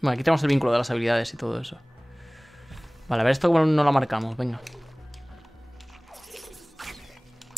Bueno, aquí tenemos el vínculo de las habilidades y todo eso. Vale, a ver esto como no lo marcamos, venga.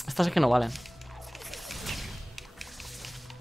Estas es que no valen.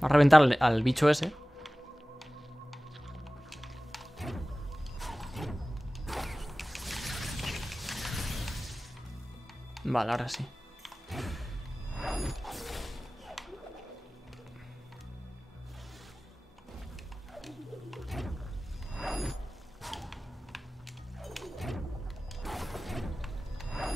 Vamos a reventar al bicho ese. Vale, ahora sí.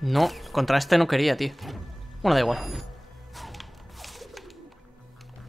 No, contra este no quería, tío. Bueno, da igual.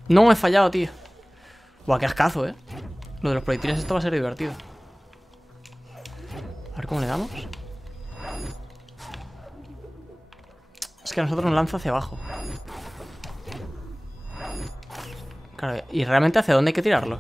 No, he fallado, tío. Buah, qué ascazo, eh. Lo de los proyectiles esto va a ser divertido. A ver cómo le damos. Que a nosotros nos lanza hacia abajo. Claro, ¿y realmente hacia dónde hay que tirarlo?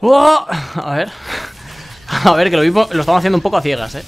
¡Oh! A ver. A ver, que lo mismo lo estamos haciendo un poco a ciegas, ¿eh?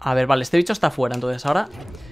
A ver, vale, este bicho está fuera, entonces ahora...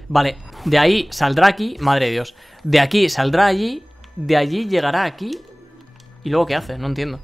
Vale, de ahí saldrá aquí, madre de Dios. De aquí saldrá allí, de allí llegará aquí. ¿Y luego qué hace? No entiendo.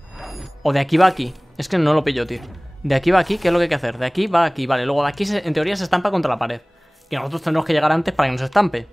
O de aquí va aquí. Es que no lo pillo, tío. De aquí va aquí, ¿qué es lo que hay que hacer? De aquí va aquí, vale. Luego de aquí, en teoría, se estampa contra la pared. Que nosotros tenemos que llegar antes para que nos estampe.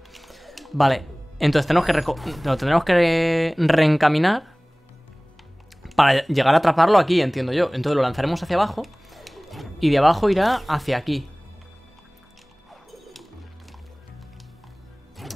Vale, entonces tenemos que lo tendremos que reencaminar para llegar a atraparlo aquí, entiendo yo. Entonces lo lanzaremos hacia abajo y de abajo irá hacia aquí.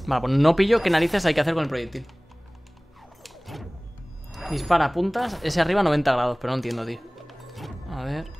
Vale, pues no pillo qué narices hay que hacer con el proyectil. Dispara puntas, ese arriba 90 grados, pero no entiendo, tío. A ver...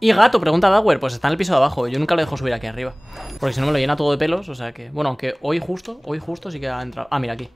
Y gato, pregunta Dagwer, pues está en el piso de abajo Yo nunca lo dejo subir aquí arriba Porque si no me lo llena todo de pelos, o sea que... Bueno, aunque hoy justo, hoy justo sí que ha entrado Ah, mira, aquí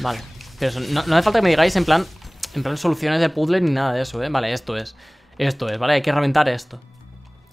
Vale, pero no, hace falta que me digáis en plan En plan soluciones de puzzle ni nada de eso, ¿eh? Vale, esto es Esto es, vale, hay que reventar esto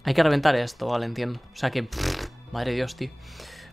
Hay que reventar esto, vale, entiendo O sea que... madre de Dios, tío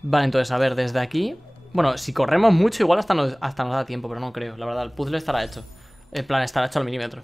Vale, entonces, a ver, desde aquí Bueno, si corremos mucho igual hasta nos, hasta nos da tiempo Pero no creo, la verdad, el puzzle estará hecho El plan estará hecho al milímetro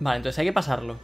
Vale, entonces hay que pasarlo.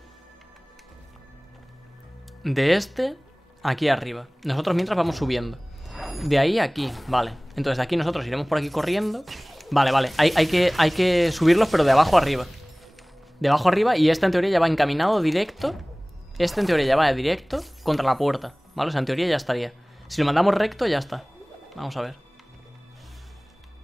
De este aquí arriba. Nosotros mientras vamos subiendo. De ahí a aquí, vale. Entonces de aquí nosotros iremos por aquí corriendo. Vale, vale. Hay, hay, que, hay que subirlos, pero de abajo arriba. De abajo arriba y este en teoría ya va encaminado directo. Este en teoría ya va directo contra la puerta. ¿Vale? O sea, en teoría ya estaría. Si lo mandamos recto, ya está. Vamos a ver.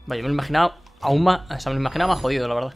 Vale, yo me lo imaginaba aún más... O sea, me lo imaginaba más jodido, la verdad.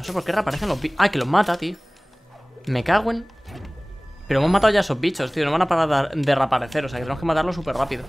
No sé por qué reaparecen los bichos. Ah, que los mata, tío. Me cago en... Pero hemos matado ya a esos bichos, tío. No van a parar de reaparecer. O sea, que tenemos que matarlos súper rápido.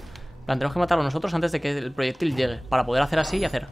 Plan, tenemos que matarlos nosotros antes de que el proyectil llegue. Para poder hacer así y hacer...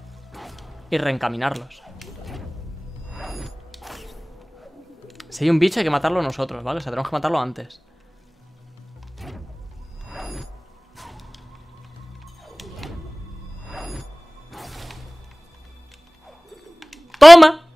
Y reencaminarlos. Si hay un bicho hay que matarlo nosotros, ¿vale? O sea, tenemos que matarlo antes. ¡Toma!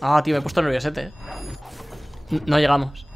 Ah, tío, me he puesto nerviosete, eh. No llegamos.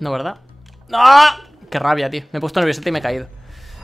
No, ¿verdad? ¡Ah! ¡Qué rabia, tío! Me he puesto nerviosete y me he caído.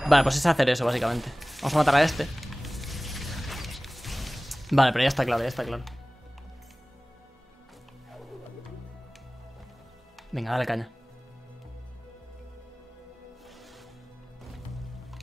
Vale, pues es hacer eso, básicamente. Vamos a matar a este. Vale, pero ya está claro, ya está claro. Venga, dale caña.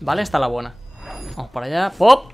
Vale, está la buena. Vamos para allá. ¡Pop!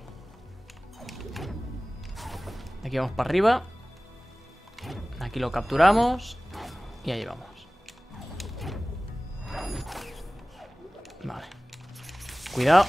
Aquí vamos para arriba. Aquí lo capturamos. Y ahí vamos. Vale. Cuidado.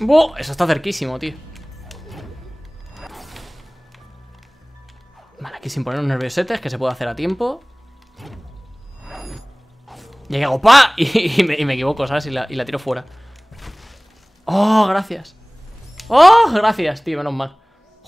¡Buah! Eso está cerquísimo, tío. Vale, aquí sin poner un nerviosetes que se puede hacer a tiempo. Y hago ¡pa! Y, me, equivoco, ¿sabes? Y la, y la tiro fuera. ¡Oh, gracias! ¡Oh, gracias, tío! Menos mal.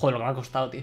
Joder, lo que me ha costado, tío.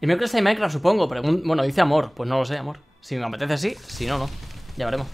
El miércoles de Minecraft, supongo. Pero, bueno, dice amor. Pues no lo sé, amor. Si me apetece, sí. Si no, no. Ya veremos.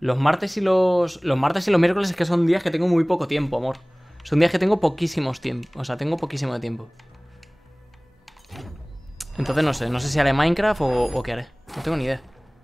Los martes y los. Los martes y los miércoles es que son días que tengo muy poco tiempo, amor. Son días que tengo poquísimos tiempo. O sea, tengo poquísimo de tiempo. Entonces no sé, no sé si haré Minecraft o, qué haré. No tengo ni idea.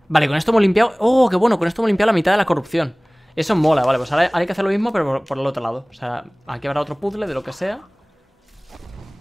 Vale, con esto hemos limpiado. ¡Oh, qué bueno! Con esto hemos limpiado la mitad de la corrupción. Eso mola, vale, pues ahora hay que hacer lo mismo, pero por, el otro lado. O sea, aquí habrá otro puzzle de lo que sea.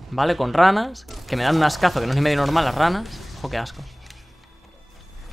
Vale, con ranas. Que me dan un ascazo, que no es ni medio normal las ranas. Ojo, qué asco.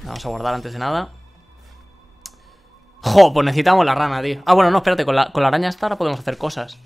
Vamos a guardar antes de nada. Jo, pues necesitamos la rana, tío Ah, bueno, no, espérate, con la, con la araña esta ahora podemos hacer cosas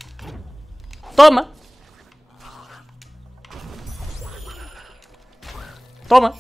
Toma Toma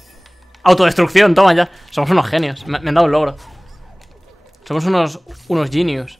Autodestrucción, toma ya Somos unos genios, me, han dado un logro Somos unos, unos genius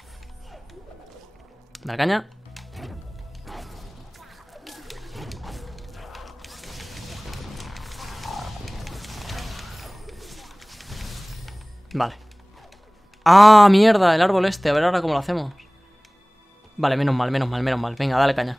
La caña Vale ¡Ah, mierda! El árbol este. A ver ahora cómo lo hacemos. Vale, menos mal, menos mal, menos mal. Venga, dale caña.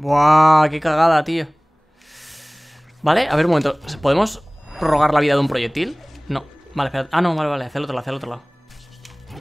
Buah, qué cagada, tío. Vale, a ver un momento. ¿Podemos prorrogar la vida de un proyectil? No. Vale, espera. Ah, no, vale, vale. Hacia el otro lado, hacia el otro lado.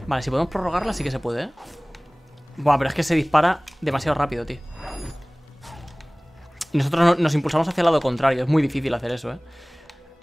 Vale, si podemos prorrogarla sí que se puede, ¿eh? Buah, pero es que se dispara demasiado rápido, tío. Nosotros nos impulsamos hacia el lado contrario. Es muy difícil hacer eso, ¿eh?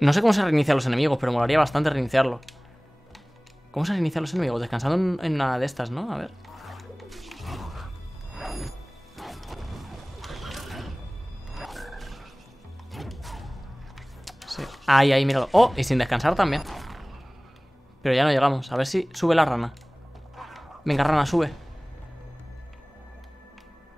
No sé cómo se reinician los enemigos, pero molaría bastante reiniciarlo. ¿Cómo se reinician los enemigos? Descansando en, una de estas, ¿no? A ver. Ahí, ahí, míralo. Oh, y sin descansar también. Pero ya no llegamos. A ver si sube la rana. Venga, rana, sube.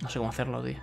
No sé cómo hacerlo, tío.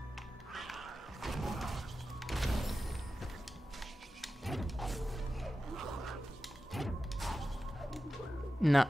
No.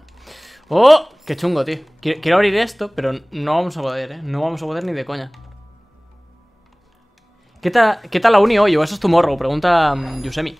¡Oh! ¡Qué chungo, tío! Quiero, abrir esto, pero no vamos a poder, ¿eh? No vamos a poder ni de coña. ¿Qué tal, ¿qué tal la uni hoy? ¿O eso es tu morro? Pregunta um, Yusemi.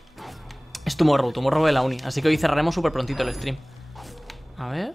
Es tu morro, tu morro de la uni. Así que hoy cerraremos súper prontito el stream. A ver.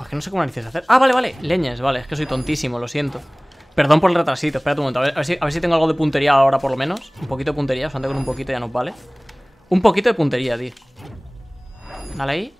es que no sé cómo narices hacer. Ah, vale, vale. Leñas, vale. Es que soy tontísimo, lo siento. Perdón por el retrasito. Espérate un momento. A ver, si, a ver si tengo algo de puntería ahora, por lo menos. Un poquito de puntería. O sea, con un poquito ya nos vale. Un poquito de puntería, tío. Dale ahí.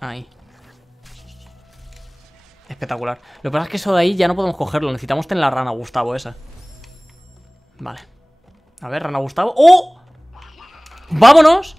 Ahí. Espectacular. Lo que pasa es que eso de ahí ya no podemos cogerlo. Necesitamos tener la rana Gustavo esa. Vale. A ver, rana Gustavo. ¡Oh! ¡Vámonos!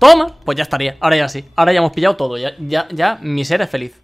¡Toma! Pues ya estaría. Ahora ya sí. Ahora ya hemos pillado todo. Ya, ya, ya mi ser es feliz.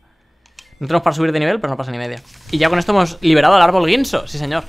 No tenemos para subir de nivel, pero no pasa ni media. Y ya con esto hemos liberado al árbol guinso. Sí, señor.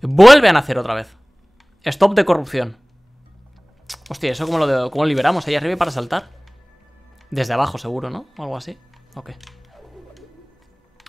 Vuelve a nacer otra vez. Stop de corrupción. Hostia, ¿eso cómo lo, cómo lo liberamos? Ahí arriba para saltar. Desde abajo seguro, ¿no? O algo así. Ok.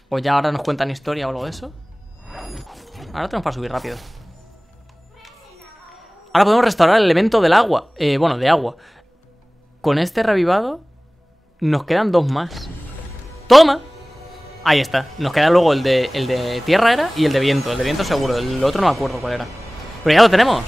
O ya ahora nos cuentan historia o algo de eso. Ahora tenemos para subir rápido. Ahora podemos restaurar el elemento del agua. Eh, bueno, de agua. Con este revivado nos quedan dos más. ¡Toma! Ahí está. Nos queda luego el de, el de tierra era y el de viento. El de viento seguro. El otro no me acuerdo cuál era. Pero ya lo tenemos.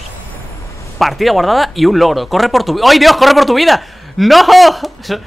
Partida guardada y un logro. Corre por tu vida. ¡Ay, Dios! ¡Corre por tu vida! ¡No!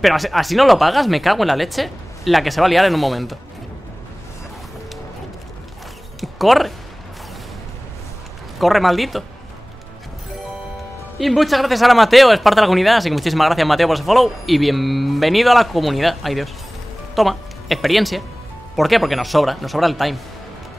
Pero así, no lo pagas, me cago en la leche La que se va a liar en un momento Corre Corre, maldito Y muchas gracias a la Mateo, es parte de la comunidad Así que muchísimas gracias Mateo por ese follow Y bienvenido a la comunidad Ay Dios Toma, experiencia ¿Por qué? Porque nos sobra, nos sobra el time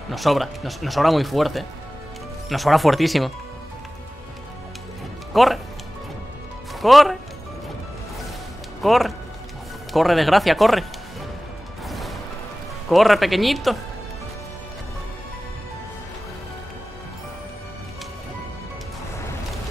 Nos sobra, nos sobra muy fuerte. Nos sobra fuertísimo. ¡Corre! ¡Corre! ¡Corre! ¡Corre, desgracia, corre! ¡Corre, pequeñito!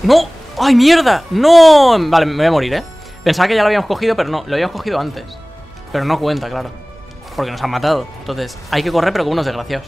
¡No! ¡Ay, mierda! ¡No! Vale, me voy a morir, ¿eh? Pensaba que ya lo habíamos cogido, pero no, lo habíamos cogido antes Pero no cuenta, claro Porque nos han matado Entonces, hay que correr, pero con unos desgraciados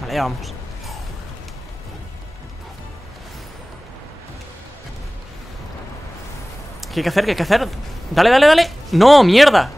Vale, ya vamos ¿Qué hay que hacer? ¿Qué hay que hacer? Dale, dale, dale ¡No, mierda!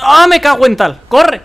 ¡Ah, me cago en tal! ¡Corre!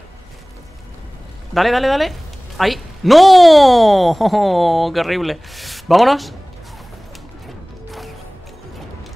Dale, dale, dale Ahí ¡No! ¡Qué horrible! Vámonos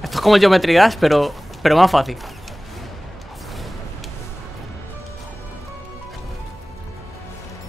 Esto es como el Geometry Dash, pero, pero más fácil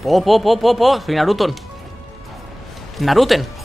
Po, po, po, po, po Soy Naruto Naruten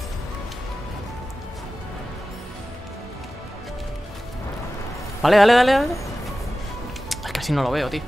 Vale, dale, dale, dale Casi no lo veo, tío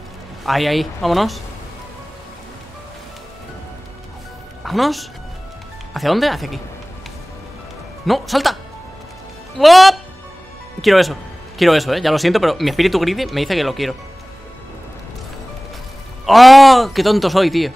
Ahí, ahí, vámonos Vámonos ¿Hacia dónde? Hacia aquí ¡No! ¡Salta! Quiero eso Quiero eso, eh Ya lo siento, pero mi espíritu greedy me dice que lo quiero ¡Oh! ¡Qué tonto soy, tío!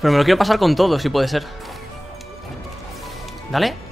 Pero me lo quiero pasar con todo, si puede ser Dale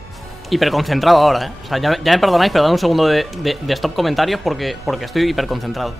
hiperconcentrado ahora, ¿eh? O sea, ya, me perdonáis, pero dame un segundo de, stop comentarios porque, porque estoy hiperconcentrado.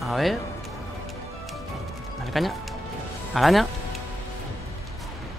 A ver. Dale caña. Araña.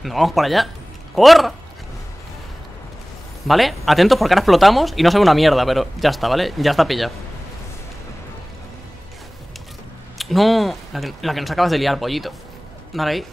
Nos vamos para allá. ¡Corra! ¿Vale? Atentos porque ahora explotamos y no se ve una mierda, pero ya está, ¿vale? Ya está pillado. No, la que, la que nos acabas de liar, pollito. Dale ahí.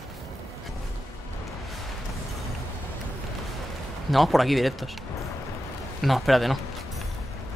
No, vamos por aquí directos. No, espérate, no.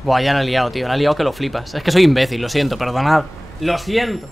Buah, ya la he liado, tío. La he liado que lo flipas. Es que soy imbécil, lo siento, perdonad. Lo siento.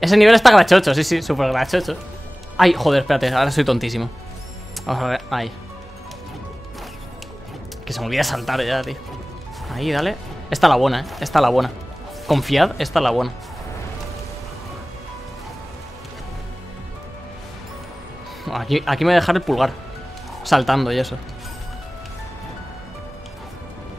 Ese nivel está grachocho, sí, sí, súper grachocho. Ay, joder, espérate, ahora soy tontísimo. Vamos a ver, ahí. Que se me olvida saltar ya, tío. Ahí, dale. Esta es la buena, eh, esta es la buena. Confiad, esta es la buena. Aquí, aquí me voy a dejar el pulgar Saltando y eso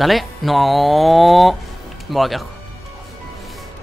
Dale, no. Buah, qué asco.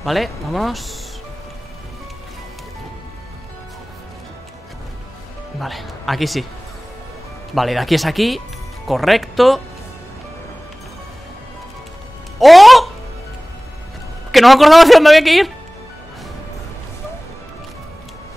Vale, vámonos Vale, aquí sí. Vale, de aquí es aquí. Correcto. ¡Oh! Que no me acordaba hacia dónde había que ir.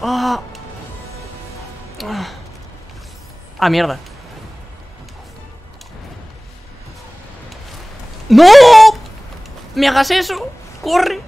¡Ah! ¡Ah! mierda ¡No! ¡Me hagas eso! ¡Corre!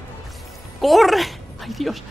¡Corre! ¡Ay, Dios!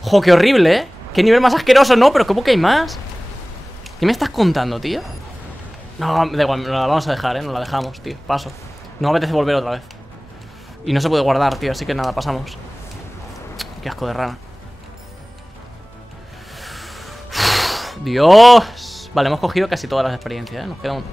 ¡Jo, qué horrible, eh! ¡Qué nivel más asqueroso! No, pero ¿cómo que hay más? ¿Qué me estás contando, tío? No, da igual, nos la vamos a dejar, eh Nos la dejamos, tío, paso No apetece volver otra vez Y no se puede guardar, tío, así que nada, pasamos Qué asco de rana Dios Vale, hemos cogido casi todas las experiencias, ¿eh? Nos queda un...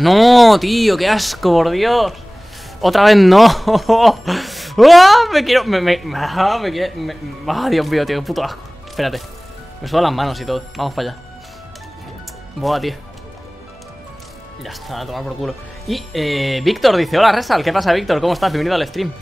No, tío, qué asco, por Dios. Otra vez no. ¡Ah! Me quiero... Me, me, ah, me quiero... ah, Dios mío, tío, qué puto asco. Espérate Me sudan las manos y todo. Vamos para allá. Boa, tío. Ya está, a tomar por culo. Y, eh, Víctor dice Hola, Resal, ¿qué pasa, Víctor? ¿Cómo estás? Bienvenido al stream.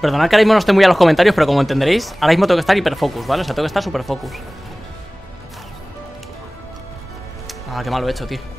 Perdonad que ahora mismo no esté muy a los comentarios Pero como entenderéis, ahora mismo tengo que estar hiperfocus, ¿vale? O sea, tengo que estar super focus Ah, qué mal lo he hecho, tío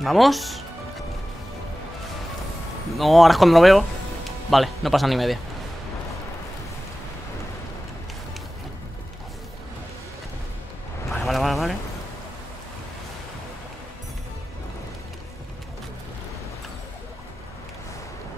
Vamos. No, ahora es cuando lo veo. Vale, no pasa ni media. Vale, vale, vale, vale.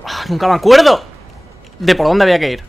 Ah, Nunca me acuerdo De por dónde había que ir.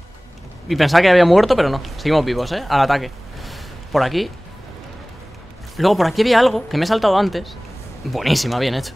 Y pensaba que había muerto, pero no. Seguimos vivos, eh, al ataque. Por aquí. Luego por aquí había algo que me he saltado antes Buenísima, bien hecho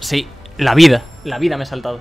Sí, la vida. La vida me he saltado.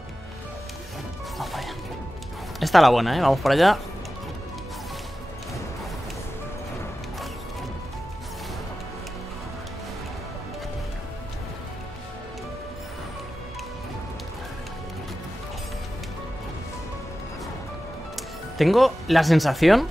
Vamos para allá. Esta es la buena, ¿eh? Vamos por allá. Tengo la sensación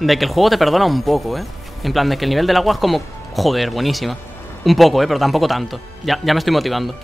de que el juego te perdona un poco, ¿eh? En plan, de que el nivel del agua es como... Joder, buenísima. Un poco, ¿eh? Pero tampoco tanto. Ya, ya me estoy motivando.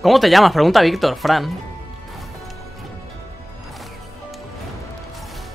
¿Cómo te llamas? Pregunta Víctor, Fran.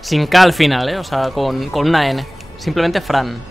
Sin K al final, ¿eh? O sea, con, con una N. Simplemente Fran.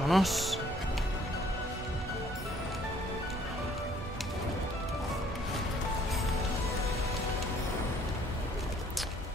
Vámonos.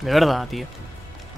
De verdad, tío.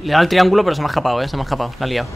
Le da el triángulo, pero se me ha escapado, ¿eh? Se me ha escapado, la ha liado.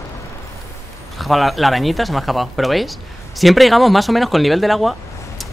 Escapado la, la arañita, se me ha escapado. Pero ¿veis? Siempre llegamos más o menos con el nivel del agua.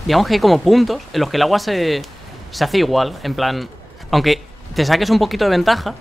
Digamos que hay como puntos en los que el agua se, se hace igual. En plan, aunque te saques un poquito de ventaja.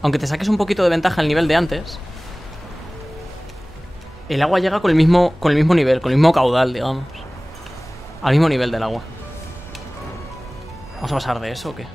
Aunque te saques un poquito de ventaja al nivel de antes. El agua llega con el mismo, con el mismo nivel, con el mismo caudal, digamos. Al mismo nivel del agua. ¿Vamos a pasar de eso o qué?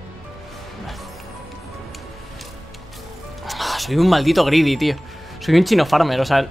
Soy un maldito greedy, tío. Soy un chino farmer, o sea...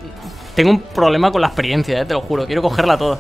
Tengo un problema con la experiencia, eh, te lo juro. Quiero cogerla toda.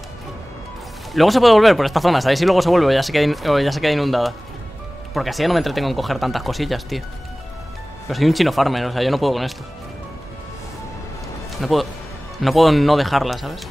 Luego se puede volver por esta zona, ¿sabéis? Si luego se vuelve ya se queda, ya se queda inundada. Porque así ya no me entretengo en coger tantas cosillas, tío. Pero soy un chino farmer, o sea, yo no puedo con esto. No puedo... No puedo no dejarla, ¿sabes?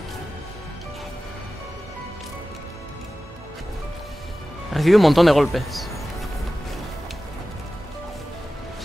Recibido un montón de golpes.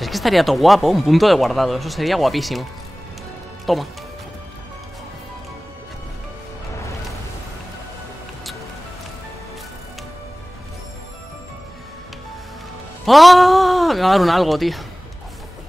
Es que estaría todo guapo, un punto de guardado. Eso sería guapísimo. Toma. ¡Ah! Me va a dar un algo, tío.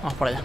Vamos por allá.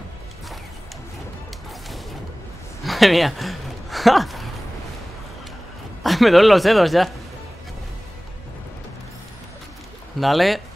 Madre mía. Me duelen los dedos ya. Dale.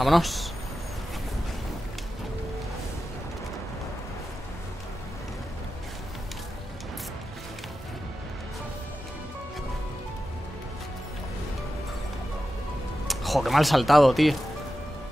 Vámonos. Jo, qué mal saltado, tío.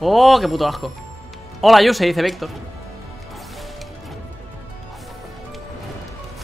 Oh, qué puto asco. Hola, Yuse, dice Víctor.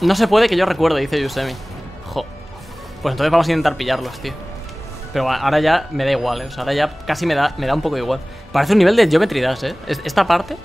No se puede que yo recuerde, dice Yusemi. Jo. Pues entonces vamos a intentar pillarlos, tío. Pero ahora ya me da igual, ¿eh? O sea, ahora ya casi me da, me da un poco igual. Parece un nivel de Geometry Dash, ¿eh? Esta parte...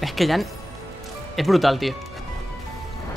Es que ya... Es brutal, tío.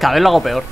Cada vez lo hago peor.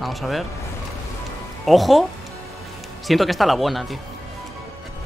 Vamos a ver. ¡Ojo! Siento que está la buena, tío.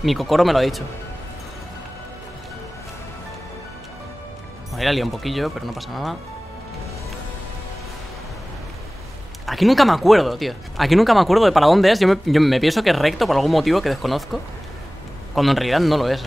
Mi cocoro me lo ha dicho. Ahí la liado un poquillo, pero no pasa nada. Aquí nunca me acuerdo, tío. Aquí nunca me acuerdo de para dónde es. Yo me, pienso que es recto por algún motivo que desconozco. Cuando en realidad no lo es.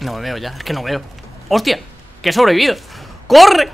No me veo ya, es que no veo. ¡Hostia! ¡Que he sobrevivido! ¡Corre!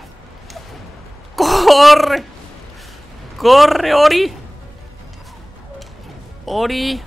¡Corre! ¡Corre, Ori! Ori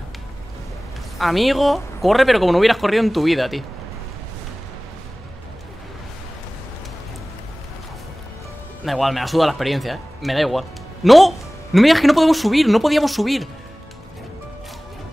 Amigo Corre, pero como no hubieras corrido en tu vida, tío Da igual, me suda la experiencia, ¿eh? Me da igual ¡No! No me digas que no podemos subir No podíamos subir.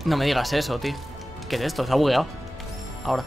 No me digas eso, tío. ¿Qué es esto? Se ha bugueado. Ahora.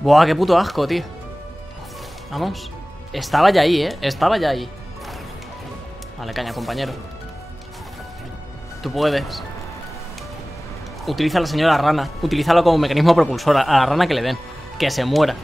Buah, qué puto asco, tío. Vamos. Estaba ya ahí, ¿eh? Estaba ya ahí. Vale, caña, compañero. Tú puedes. Utiliza a la señora rana. Utilízalo como mecanismo propulsor A la rana que le den. Que se muera.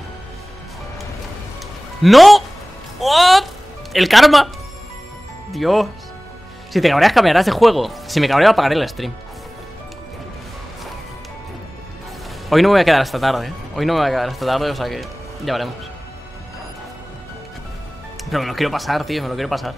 ¡No! ¡Oh! ¡El karma! Dios Si te cabreas cambiarás de juego. Si me cabreo apagaré el stream. Hoy no me voy a quedar hasta tarde ¿eh? Hoy no me voy a quedar hasta tarde, o sea que Ya veremos. Pero me lo quiero pasar, tío, me lo quiero pasar.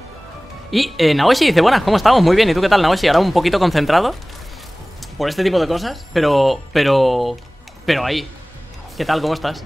Y eh, Naoshi dice, buenas, ¿cómo estamos? Muy bien, ¿y tú qué tal, Naoshi? Ahora un poquito concentrado Por este tipo de cosas Pero, pero, pero ahí. ¿Qué tal, cómo estás?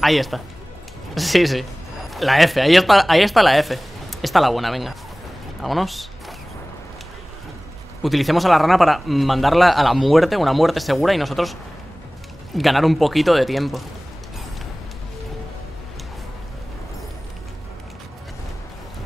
Ahí está. Sí, sí. La F, ahí está, ahí está la F. Está la buena, venga. Vámonos utilicemos a la rana para mandarla a la muerte, una muerte segura y nosotros ganar un poquito de tiempo.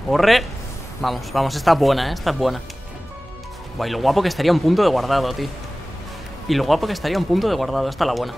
Corre. Vamos, vamos, esta es buena, ¿eh? Esta es buena. Guay, lo guapo que estaría un punto de guardado, tío. Y lo guapo que estaría un punto de guardado. Esta es la buena.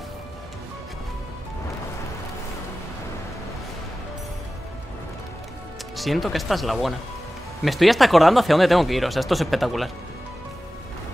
Siento que esta es la buena. Me estoy hasta acordando hacia dónde tengo que ir. O sea, esto es espectacular.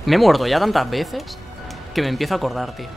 Me he muerto ya tantas veces que me empiezo a acordar, tío.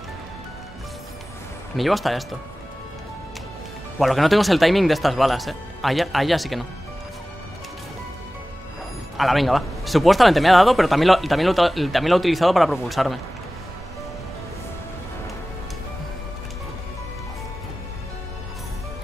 Me llevo hasta esto. Bueno, lo que no tengo es el timing de estas balas, ¿eh? Allá, sí que no. A la venga, va. Supuestamente me ha dado, pero también lo, también, también lo he utilizado para propulsarme.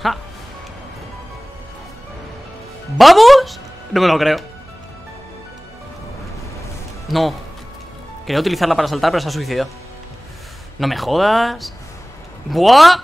¡Ja! ¡Vamos! No me lo creo. Quería utilizarla para saltar, pero se ha suicidado. No me jodas. ¡Buah!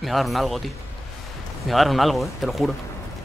Me va a dar un algo, tío. Me va a dar un algo, eh, te lo juro.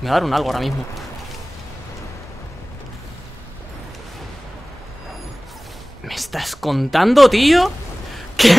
Me va a dar un algo ahora mismo. ¿Me estás contando, tío? ¿Qué?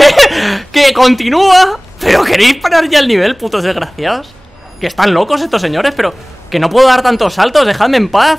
¿Que continúa? ¿Pero queréis parar ya el nivel, putos desgraciados? Que están locos estos señores, pero... Que no puedo dar tantos saltos, dejadme en paz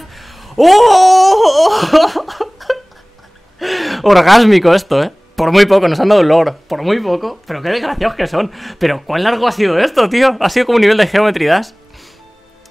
¡Oh! Orgásmico esto, ¿eh? Por muy poco, nos han dado lore Por muy poco, pero qué desgraciados que son. Pero ¿cuán largo ha sido esto, tío? Ha sido como un nivel de Geometry Dash.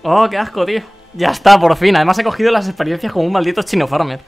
Oh, qué asco, tío. Ya está, por fin. Además he cogido las experiencias como un maldito chino farmer.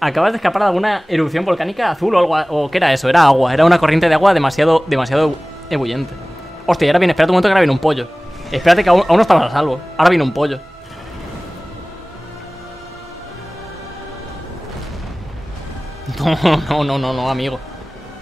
Acabas de escapar de alguna erupción volcánica azul o algo ¿O qué era eso? Era agua Era una corriente de agua demasiado, demasiado ebulliente Hostia, ahora viene, espérate un momento que ahora viene un pollo. Espérate que aún, aún no estamos a salvo Ahora viene un pollo No, no, no, no, no, amigo.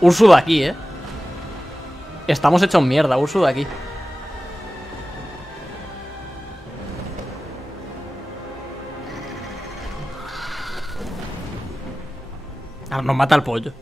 Ursu de aquí, ¿eh? Estamos hechos mierda, Ursu de aquí. Ahora nos mata el pollo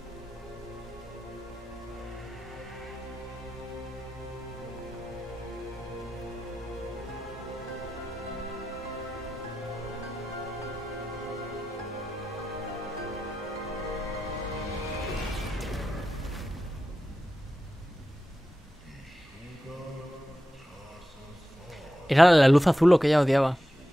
Era la luz azul lo que ella odiaba.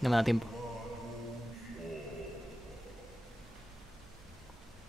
No me da tiempo.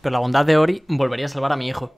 Pero la bondad de Ori volvería a salvar a mi hijo.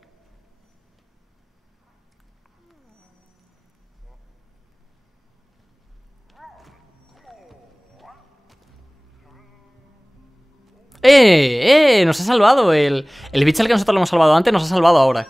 ¡Eh! ¡Eh! Nos ha salvado el... El bicho al que nosotros lo hemos salvado antes nos ha salvado ahora.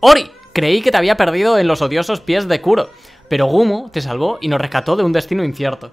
¡Ori! Creí que te había perdido en los odiosos pies de Kuro. Pero Gumo te salvó y nos rescató de un destino incierto.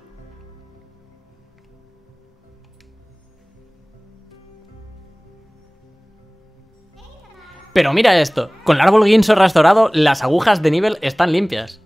Pero mira esto, con el árbol guinso restaurado, las agujas de nivel están limpias.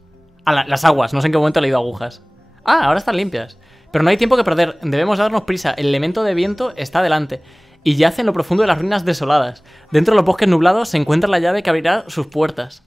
Ah, las aguas, no sé en qué momento he leído agujas. Ah, ahora están limpias. Pero no hay tiempo que perder, debemos darnos prisa, el elemento de viento está delante. Y yace en lo profundo de las ruinas desoladas. Dentro de los bosques nublados se encuentra la llave que abrirá sus puertas.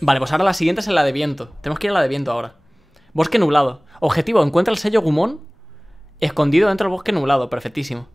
Vale, pues ahora la siguiente es la de viento. Tenemos que ir a la de viento ahora. Bosque nublado. Objetivo, encuentra el sello Gumón escondido dentro del bosque nublado. Perfectísimo.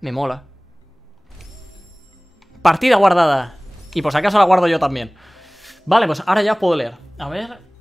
Me mola. Partida guardada. Y por si acaso la guardo yo también. Vale, pues ahora ya puedo leer. A ver...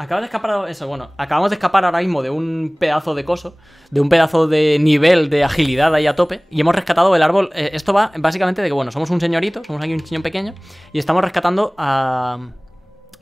Acaba de escapar, eso, bueno, acabamos de escapar ahora mismo de un pedazo de coso, de un pedazo de nivel de agilidad ahí a tope, y hemos rescatado el árbol. Eh, esto va básicamente de que, bueno, somos un señorito, somos aquí un niño pequeño, y estamos rescatando a,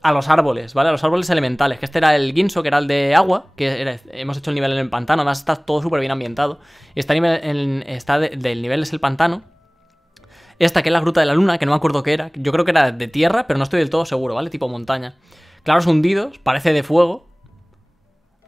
a los árboles, ¿vale? A los árboles elementales, que este era el guinso, que era el de agua, que hemos hecho el nivel en el pantano, además está todo súper bien ambientado. Está, nivel, está del nivel es el pantano. Esta, que es la gruta de la luna, que no me acuerdo qué era, yo creo que era de tierra, pero no estoy del todo seguro, ¿vale? Tipo montaña. Claros hundidos, parece de fuego.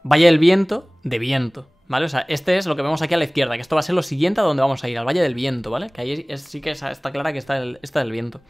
Valle del viento, de viento. ¿Vale? O sea, este es lo que vemos aquí a la izquierda, que esto va a ser lo siguiente a donde vamos a ir, al Valle del Viento, ¿vale? Que ahí sí que está clara que está el, viento.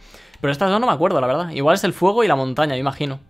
Pero esta no me acuerdo, la verdad. Igual es el fuego y la montaña, me imagino.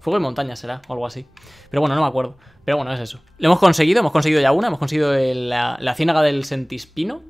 Fuego y montaña será, o algo así. Pero bueno, no me acuerdo. Pero bueno, es eso. Lo hemos conseguido, hemos conseguido ya una, hemos conseguido la, la ciénaga del Sentispino.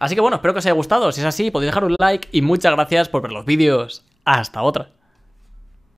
Así que bueno, espero que os haya gustado. Si es así, podéis dejar un like y muchas gracias por ver los vídeos. Hasta otra.